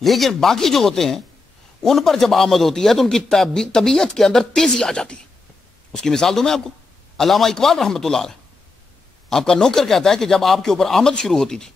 لیکن باقی جو ہوتے ہیں، ان پر جب آمد ہوتی ہے، تو ان کی طبیعت کے اندر تیزی آ جاتی ہے۔ اس کی مثال دوں میں آپ کو۔ علامہ اقبال رحمت اللہ علیہ۔ آپ کا نوکر کہتا ہے کہ جب آپ کے اوپر آمد شروع ہوتی تھی،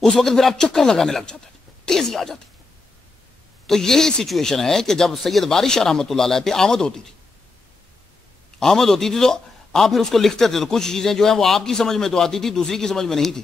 اس وقت پھر آپ چکر لگانے لگ جاتے تیزی آ جاتی تو یہی سچویشن ہے کہ جب سید وارشہ رحمت اللہ علیہ پہ آمد ہوتی تھی، آمد ہوتی تھی تو آپ پھر اس کو لکھتے تھے۔ تو کچھ چیزیں جو ہیں وہ آپ کی سمجھ میں تو آتی تھی، دوسری کی سمجھ میں نہیں تھی۔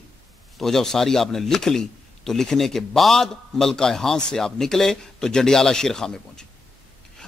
تو جب ساری آپ نے لکھ لی، تو لکھنے کے بعد ملکہ ہانس سے آپ نکلے، تو جنڈیالہ شیرخا میں پہنچے۔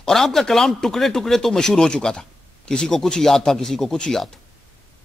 اور آپ کا کلام ٹکڑے ٹکڑے تو مشہور ہو چکا تھا۔ کسی کو کچھ یاد تھا، کسی کو کچھ یاد تھا۔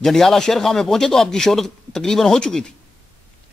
جنڈیالہ شیرخا میں پہنچے تو آپ کی شہرت تقریباً ہو چکی تھی۔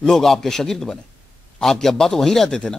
لوگ آپ کے شگرد بنے۔ آپ کے ابا تو وہیں رہتے تھے نا۔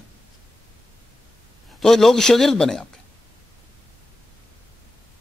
تو لوگ شگرد بنے آپ کے۔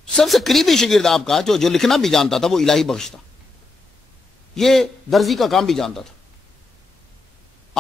سب سے قریبی شگرد آپ کا جو جو لکھنا بھی جانتا تھا وہ الہی بخش تھا۔ یہ درزی کا کام بھی جانتا تھا۔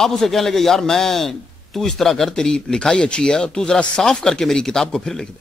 آپ اسے کہنے لگے، یار میں تو اس طرح کر، تیری لکھائی اچھی ہے، تو ذرا صاف کر کے میری کتاب کو پھر لکھ دے۔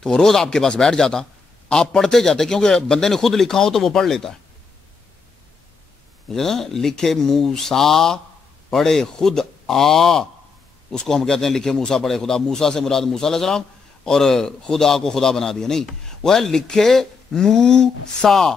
تو وہ روز آپ کے پاس بیٹھ جاتا۔ آپ پڑھتے جاتے کیونکہ بندے نے خود لکھا ہو تو وہ پڑھ لیتا ہے۔ لکھے موسا پڑھے خود آ، اس کو ہم کہتے ہیں لکھے موسا پڑھے خدا۔ موسا سے مراد موسا علیہ السلام اور خدا کو خدا بنا دیا۔ نہیں، وہ ہے لکھے موسا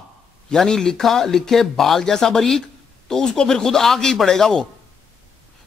یعنی لکھا، لکھے بال جیسا بریک، تو اس کو پھر خود آ کے ہی پڑھے گا وہ۔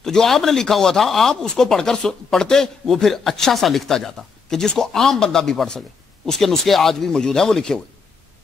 تو جو آپ نے لکھا ہوا تھا، آپ اس کو پڑھ کر پڑھتے وہ پھر اچھا سا لکھتا جاتا کہ جس کو عام بندہ بھی پڑھ سکے۔ اس کے نسخے آج بھی موجود ہیں، وہ لکھے ہوئے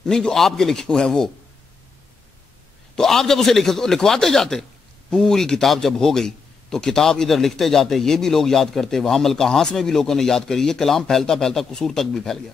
نہیں، جو آپ کے لکھے ہوئے ہیں، وہ۔ تو آپ جب اسے لکھواتے جاتے، پوری کتاب جب ہو گئی، تو کتاب ادھر لکھتے جاتے، یہ بھی لوگ یاد کرتے، وہاں ملکہ ہانس میں بھی لوگوں نے یاد کری، یہ کلام پھیلتا پھیلتا قصور تک بھی پھیل گیا۔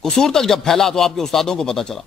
قصور تک جب پھیلا تو آپ کے استادوں کو پتا چلا۔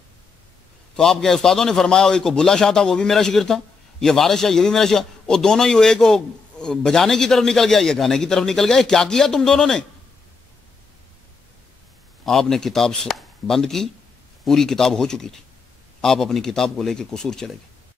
تو آپ کے استادوں نے فرمایا ایک کو بلا شاہ تھا، وہ بھی میرا شکر تھا، یہ وارش شاہ، یہ بھی میرا شکر وہ دونوں ہی ایک بجانے کی طرف نکل گیا، یہ گانے کی طرف نکل گیا کیا کیا تم دونوں نے؟ آپ نے کتاب بند کی، پوری کتاب ہو چکی تھی۔ آپ اپنی کتاب کو لے کے قصور چلے گئے۔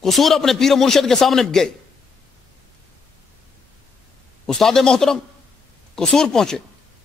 قصور اپنے پیر و مرشد کے سامنے گئے۔ استاد محترم، قصور پہنچے۔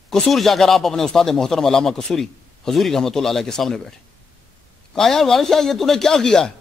قصور جا کر آپ اپنے استاد محترم علامہ قصوری، حضوری رحمت اللہ علیہ کے سامنے بیٹھے۔ کہا، یار والد یہ تو نے کیا کیا ہے؟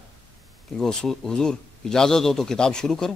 کہ حضور اجازت ہو تو کتاب شروع کروں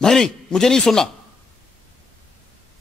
نہیں نہیں، مجھے نہیں سننا۔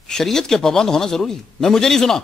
شریعت کے پابند ہونا ضروری ہے۔ میں مجھے نہیں سنا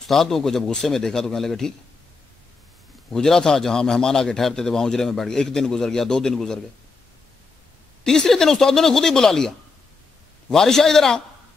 استادوں کو جب غصے میں دیکھا تو کہنے لگا، ٹھیک۔ گجرا تھا جہاں مہمان آ کے ٹھہرتے تھے، وہاں اجرے میں بیٹھ گئے۔ ایک دن گزر گیا، دو دن گزر گئے۔ تیسرے دن استادوں نے خود ہی بلا لیا۔ وارشہ ادھر آ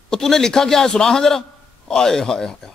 تو نے لکھا کیا ہے؟ سنا ہاں ذرا۔ آئے ہائے ہائے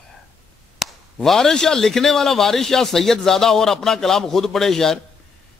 لکھنے والا وارشہ سید زیادہ اور اپنا کلام خود پڑھے شاعر۔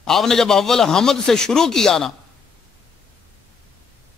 آپ نے جب اول حمد سے شروع کیا نا،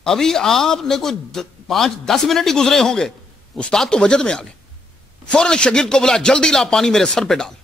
ابھی آپ نے کوئی پانچ، دس منٹ ہی گزرے ہوں گے۔ استاد تو وجد میں آ گئے فوراً شگرد کو بلا، جلدی لا پانی میرے سر پہ ڈال۔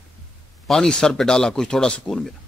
پانی سر پہ ڈالا، کچھ تھوڑا سکون ملا۔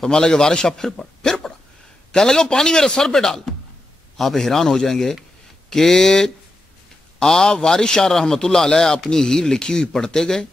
فرما لگے وارش آپ پھر پڑا پھر پڑا کہنے لگے پانی میرے سر پہ ڈال۔ آپ حیران ہو جائیں گے کہ آپ وارش شاہ رحمت اللہ علیہ اپنی ہیر لکھی ہوئی پڑھتے گئے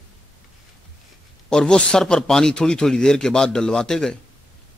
اور وہ سر پر پانی تھوڑی تھوڑی دیر کے بعد ڈلواتے گئے۔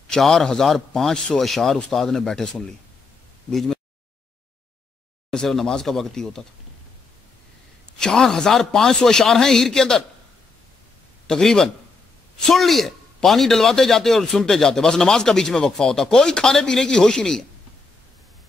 چار ہزار پانچ سو اشار استاد نے بیٹھے سن لی۔ بیچ میں صرف نماز کا وقت ہی ہوتا تھا۔ چار ہزار پانچ سو اشار ہیں ہیر کے اندر۔ تقریباً سن لیے۔ پانی ڈلواتے جاتے اور سنتے جاتے۔ بس نماز کا بیچ میں وقفہ ہوتا۔ کوئی کھانے پینے کی ہوش ہی نہیں ہے۔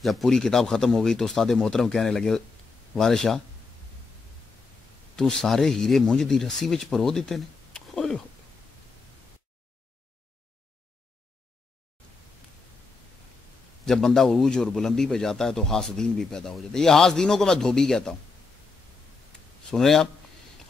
جب پوری کتاب ختم ہو گئی تو استاد محترم کہنے لگے وارشاہ تو سارے ہیرے مونج دی رسی وچ پرو دیتے نے۔ جب بندہ عروج اور بلندی پہ جاتا ہے تو حاسدین بھی پیدا ہو جاتا ہے۔ یہ حاسدینوں کو میں دھوبی کہتا ہوں۔ سن رہے ہیں آپ؟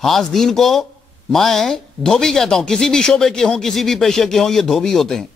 حاسدین کو میں دھوبی کہتا ہوں۔ کسی بھی شعبے کے ہوں، کسی بھی پیشے کے ہوں، یہ دھوبی ہوتے ہیں۔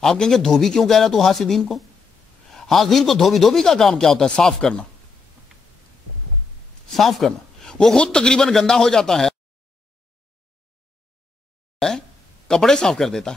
آپ کہیں گے دھوبی کیوں کہہ رہا تو حاسدین کو؟ حاسدین کو دھوبی دھوبی کا کام کیا ہوتا ہے؟ صاف کرنا۔ صاف کرنا۔ وہ خود تقریباً گندا ہو جاتا ہے۔ کپڑے صاف کر دیتا ہے۔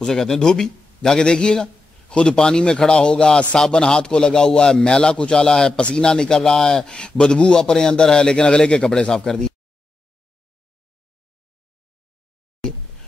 اسے کہتے ہیں دھوبی۔ جا کے دیکھیے گا۔ خود پانی میں کھڑا ہوگا، صابن ہاتھ کو لگا ہوا ہے میلا کچالا ہے، پسینہ نکل رہا ہے، بدبو اپنے اندر ہے، لیکن اگلے کے کپڑے صاف کر دی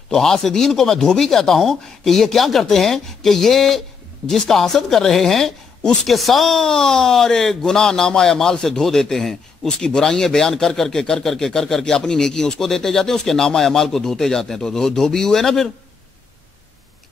تو حاسدین کو میں دھوبی کہتا ہوں کہ یہ کیا کرتے ہیں کہ یہ جس کا حسد کر رہے ہیں، اس کے سارے گناہ نامہ مال سے دھو دیتے ہیں۔ اس کی برائیاں بیان کر کر کے، کر کر کے، کر کر کے اپنی نیکی اس کو دیتے جاتے ہیں، اس کے نامہ مال کو دھوتے جاتے ہیں۔ تو دھوبی ہوئے نا پھر۔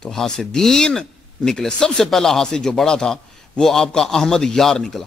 تو حاسدین نکلے۔ سب سے پہلا حاسد جو بڑا تھا، وہ آپ کا احمد یار نکلا۔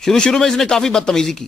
شروع شروع میں اس نے کافی بدتمیزی کی۔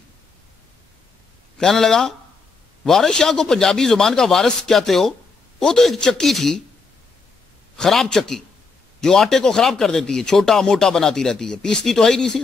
کہنے لگا، وارث شاہ کو پنجابی زبان کا وارث کہتے ہو؟ وہ تو ایک چکی تھی، خراب چکی، جو آٹے کو خراب کر دیتی ہے، چھوٹا موٹا بناتی رہتی ہے۔ پیستی تو ہے ہی نہیں سی۔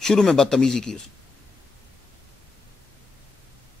شروع میں بدتمیزی کی اس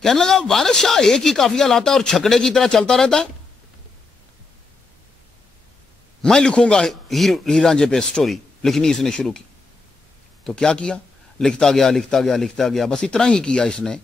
کہنے لگا، وارث شاہ ایک ہی کافیہ لاتا ہے اور چھکڑے کی طرح چلتا رہتا ہے؟ میں لکھوں گا ہیرانجے پہ سٹوری لکھنی اس نے شروع کی۔ تو کیا کیا؟ لکھتا گیا لکھتا گیا لکھتا گیا۔ بس اتنا ہی کیا اس نے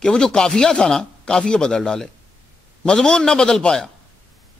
کہ وہ جو کافیہ تھا نا، کافیہ بدل ڈالے۔ مضمون نہ بدل پایا۔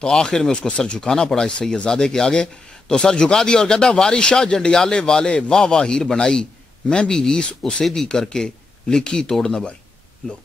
تو آخر میں اس کو سر جھکانا پڑا اس سید زادے کے آگے۔ تو سر جھکا دیا اور کہتا وارشہ جنڈیالے والے واہ واہ ہیر بنائی۔ میں بھی ریس اسے دی کر کے لکھی توڑ نہ بائی۔ لو۔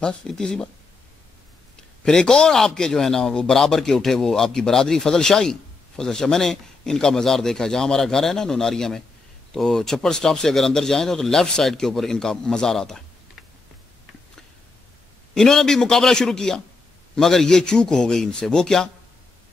بس اتنی سی بات۔ پھر ایک اور آپ کے جو ہے نا، وہ برابر کے اٹھے، وہ آپ کی برادری فضل شاہی۔ فضل شاہ، میں نے ان کا مزار دیکھا جہاں ہمارا گھر ہے نا نوناریا میں۔ تو چپر سٹاپ سے اگر اندر جائیں تو لیفٹ سائڈ کے اوپر ان کا مزار آتا ہے۔ انہوں نے بھی مقابلہ شروع کیا، مگر یہ چوک ہو گئی ان سے۔ وہ کیا؟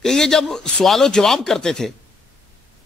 کہ یہ جب سوال و جواب کرتے تھے،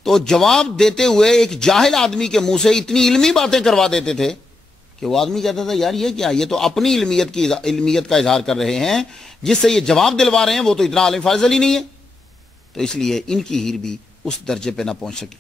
تو جواب دیتے ہوئے ایک جاہل آدمی کے منہ سے اتنی علمی باتیں کروا دیتے تھے کہ وہ آدمی کہتا تھا، یار یہ کیا، یہ تو اپنی علمیت کی علمیت کا اظہار کر رہے ہیں، جس سے یہ جواب دلوا رہے ہیں، وہ تو اتنا عالم فاضل ہی نہیں ہے۔ تو اس لیے ان کی ہیر بھی اس درجے پہ نہ پہنچ سکی۔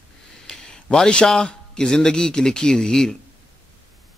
وارشاہ کی زندگی کی لکھی ہوئی ہیر،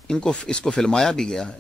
ان کو اس کو فلمایا بھی گیا ہے،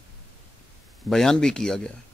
بیان بھی کیا گیا ہے۔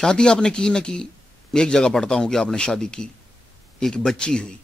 شادی آپ نے کی نہ کی؟ ایک جگہ پڑھتا ہوں کہ آپ نے شادی کی۔ ایک بچی ہوئی۔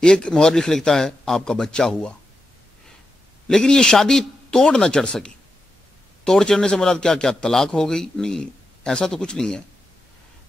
ایک محرخ لکھتا ہے، آپ کا بچہ ہوا۔ لیکن یہ شادی توڑ نہ چڑھ سکی۔ توڑ چڑھنے سے مراد کیا کیا طلاق ہو گئی؟ نہیں، ایسا تو کچھ نہیں ہے۔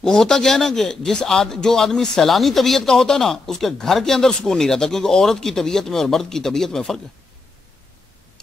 وہ ہوتا کیا ہے نا کہ جس آد، جو آدمی سیلانی طبیعت کا ہوتا نا، اس کے گھر کے اندر سکون نہیں رہتا، کیونکہ عورت کی طبیعت میں اور مرد کی طبیعت میں فرق ہے۔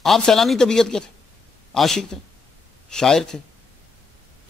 آپ سیلانی طبیعت کے تھے، عاشق تھے، شاعر تھے،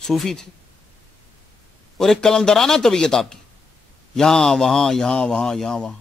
صوفی تھے، اور ایک کلندرانہ طبیعت آپ کی۔ یہاں، وہاں یہاں وہاں یہاں، وہاں۔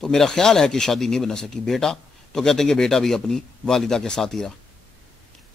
تو میرا خیال ہے کہ شادی نہیں بنا سکی۔ بیٹا، تو کہتے ہیں کہ بیٹا بھی اپنی والدہ کے ساتھ ہی رہا۔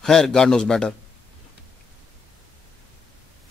خیر گاڈ نوز بیٹر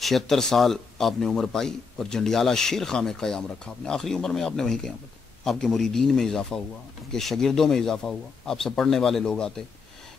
چھہتر سال آپ نے عمر پائی اور جنڈیالہ شیر خاں میں قیام رکھا آپ نے آخری عمر میں آپ نے وہیں قیام رکھا۔ آپ کے مریدین میں اضافہ ہوا، آپ کے شاگردوں میں اضافہ ہوا، آپ سے پڑھنے والے لوگ آتے۔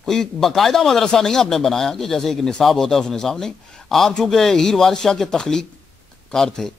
کوئی باقاعدہ مدرسہ نہیں آپ نے بنایا کہ جیسے ایک نصاب ہوتا ہے اس نصاب نہیں۔ آپ چونکہ ہیر وارث شاہ کے تخلیق کار تھے،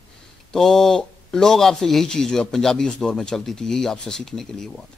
تو لوگ آپ سے یہی چیز جو ہے، پنجابی اس دور میں چلتی تھی، یہی آپ سے سیکھنے کے لیے وہ آتے۔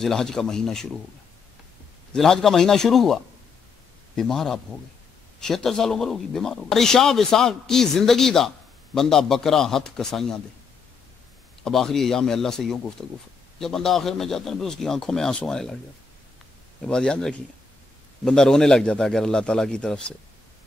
ذلحج کا مہینہ شروع ہو گیا۔ ذلحج کا مہینہ شروع ہوا، بیمار آپ ہو گئے۔ چھتر سال عمر ہوگی، بیمار ہوگی۔ شاہ ہاں، وسا کی زندگی دا؟ بندہ بکرا ہتھ کسائیاں دے۔ اب آخری ایام میں اللہ سے یوں گفتگو جب بندہ آخر میں جاتا ہے اس کی آنکھوں میں آنسو آنے لگ جاتا یہ بات یاد رکھیے۔ بندہ رونے لگ جاتا ہے اگر اللہ تعالیٰ کی طرف سے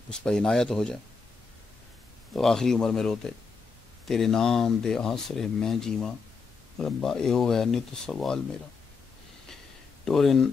اس پر عنایت ہو جائے۔ تو آخری عمر میں روتے۔ تیرے نام دے آسرے، میں جیواں۔ ربا ایہو ہے نت سوال میرا۔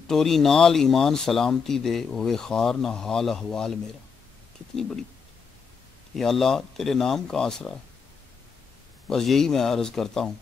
ٹوری نال ایمان سلامتی دے، ہوئے خار نہ حال احوال میرا۔ کتنی بڑی؟ یا اللہ، تیرے نام کا آسرا ہے۔ بس یہی میں عرض کرتا ہوں۔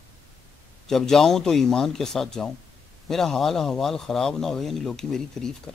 جب جاؤں تو ایمان کے ساتھ جاؤں۔ میرا حال احوال خراب نہ ہوئے یعنی لوکی میری تعریف کر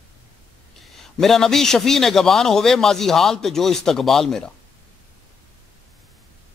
میرا نبی شفیع نے گبان ہوئے، ماضی حال تے جو استقبال میرا۔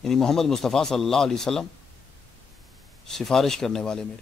یعنی محمد مصطفیٰ صلی اللہ علیہ وسلم سفارش کرنے والے میرے۔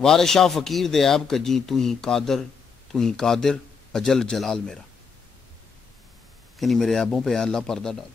وارشاہ فقیر دے عیب کجی، تو ہی قادر، تو ہی قادر، اجل جلال میرا۔ یعنی میرے عیبوں پہ اللہ پردہ ڈال۔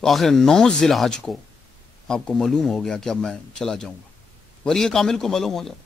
تو آخر نو ذی الحج کو آپ کو معلوم ہو گیا کہ اب میں چلا جاؤں گا۔ ولی کامل کو معلوم ہو جاتا۔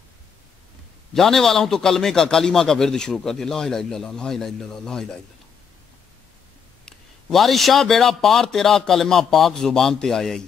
جانے والا ہوں تو کلمے کا، کلمہ کا ورد شروع کر دیا۔ لا الہ الا اللہ، لا الہ الا اللہ، لا الہ الا اللہ۔ وارث شاہ بیڑا پار تیرا کلمہ پاک زبان تے آیا ہی۔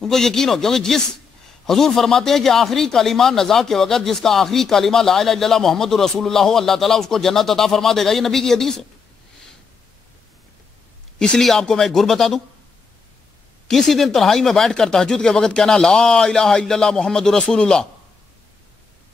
ان کو یقین ہو کیونکہ جس حضور فرماتے ہیں کہ آخری کلمہ نزا کے وقت جس کا آخری کلمہ لا الہ الا اللہ محمد رسول اللہ ہو، اللہ تعالیٰ اس کو جنت عطا فرما دے گا۔ یہ نبی کی حدیث ہے۔ اس لیے آپ کو میں گر بتا دوں۔ کسی دن تنہائی میں بیٹھ کر تحجد کے وقت کہنا لا الہ الا اللہ محمد رسول اللہ،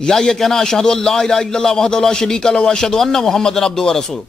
یا یہ کہنا اشہد اللہ الہ الا اللہ وحد اللہ شریک اللہ اشہد ان محمد عبد و رسول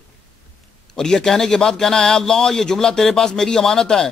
اور یہ کہنے کے بعد کہنا ہے اللہ، یہ جملہ تیرے پاس میری امانت ہے۔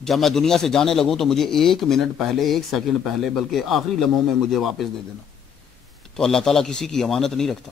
جب میں دنیا سے جانے لگوں تو مجھے ایک منٹ پہلے، ایک سیکنڈ پہلے، بلکہ آخری لمحوں میں مجھے واپس دے دینا۔ تو اللہ تعالیٰ کسی کی امانت نہیں رکھتا۔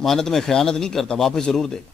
امانت میں خیانت نہیں کرتا، واپس ضرور دے گا۔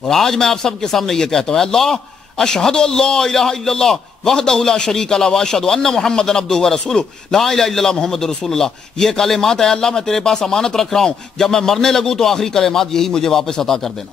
اور آج میں آپ سب کے سامنے یہ کہتا ہوں اللہ، اشہد اللہ الہ الا اللہ، وحدہ لا شریک اللہ واشہد ان محمد عبدہ و رسول لا الہ الا اللہ محمد رسول اللہ۔ یہ کلمات ہے اللہ، میں تیرے پاس امانت رکھ رہا ہوں۔ جب میں مرنے لگوں تو آخری کلمات یہی مجھے واپس عطا کر دینا۔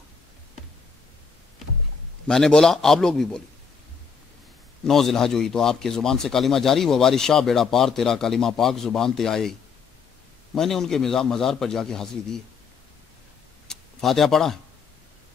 میں نے بولا، آپ لوگ بھی بولی نو ذلہ جو ہی تو آپ کے زبان سے کلمہ جاری ہوا وارث شاہ بیڑا پار، تیرا کلمہ پاک زبان تے آئے۔ ہی میں نے ان کے مزار پر جا کے حاضری دی فاتحہ پڑھا ہے۔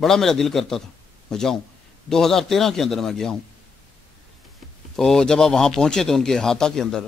بڑا میرا دل کرتا تھا۔ میں جاؤں۔ دو ہزار تیرہ کے اندر میں گیا ہوں۔ تو جب آپ وہاں پہنچے تو ان کے ہاتھا کے اندر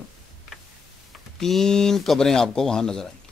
تین قبریں آپ کو وہاں نظر آئیں۔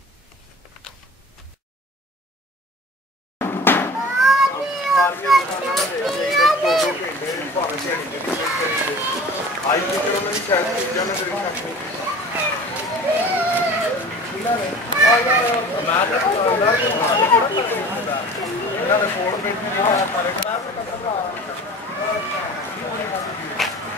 Yeah.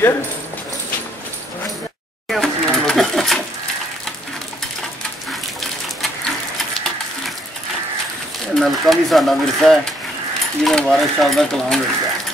گی نلکا بھی ساڈا ورثہ ہے میں بارہ سال کا کلام ورثہ ہے۔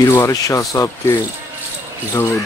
پیر وارث شاہ صاحب کے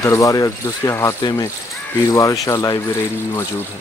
دربار اقدس کے احاطے میں پیر وارث شاہ لائبریری بھی موجود ہے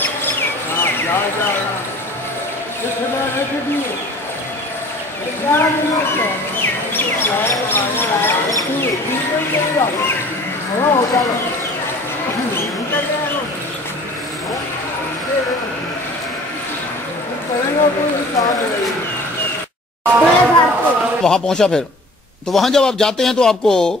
وہاں پہنچا پھر۔ تو وہاں جب آپ جاتے ہیں تو آپ کو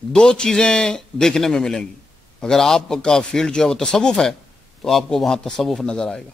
دو چیزیں دیکھنے میں ملیں گی۔ اگر آپ کا فیلڈ جو ہے وہ تصوف ہے، تو آپ کو وہاں تصوف نظر آئے گا۔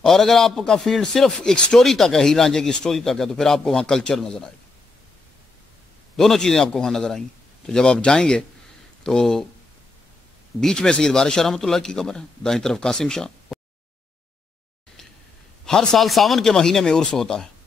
اور اگر آپ کا فیلڈ صرف ایک سٹوری تک ہے، ہی رانجے کی سٹوری تک ہے، تو پھر آپ کو وہاں کلچر نظر آئے گا۔ دونوں چیزیں آپ کو وہاں نظر آئیں گی۔ تو جب آپ جائیں گے، تو بیچ میں سید بارش شاہ رحمۃ اللہ کی قبر ہے، دائیں طرف قاسم شاہ۔ ہر سال ساون کے مہینے میں عرس ہوتا ہے۔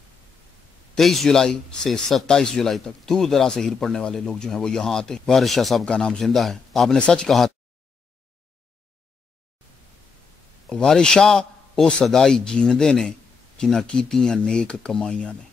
تیئیس جولائی سے ستائیس جولائی تک دور دراز سے ہیر پڑنے والے لوگ جو ہیں وہ یہاں آتے وارث شاہ صاحب کا نام زندہ ہے۔ آپ نے سچ کہا وارث شاہ او صدائی جیندے نے جنہ کیتیاں نیک کمائیاں نے۔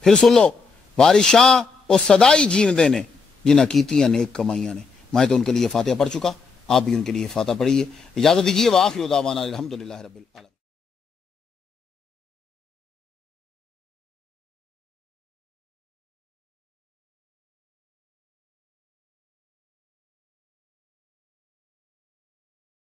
پھر سن لو وارث شاہ صدائی جیوندے نے جنہیں کیتیاں نیک کمائیاں نے۔ میں تو ان کے لیے فاتحہ پڑھ چکا، آپ بھی ان کے لیے فاتحہ پڑھیے۔ اجازت دیجیے واخر دعوانا الحمدللہ رب العالمین۔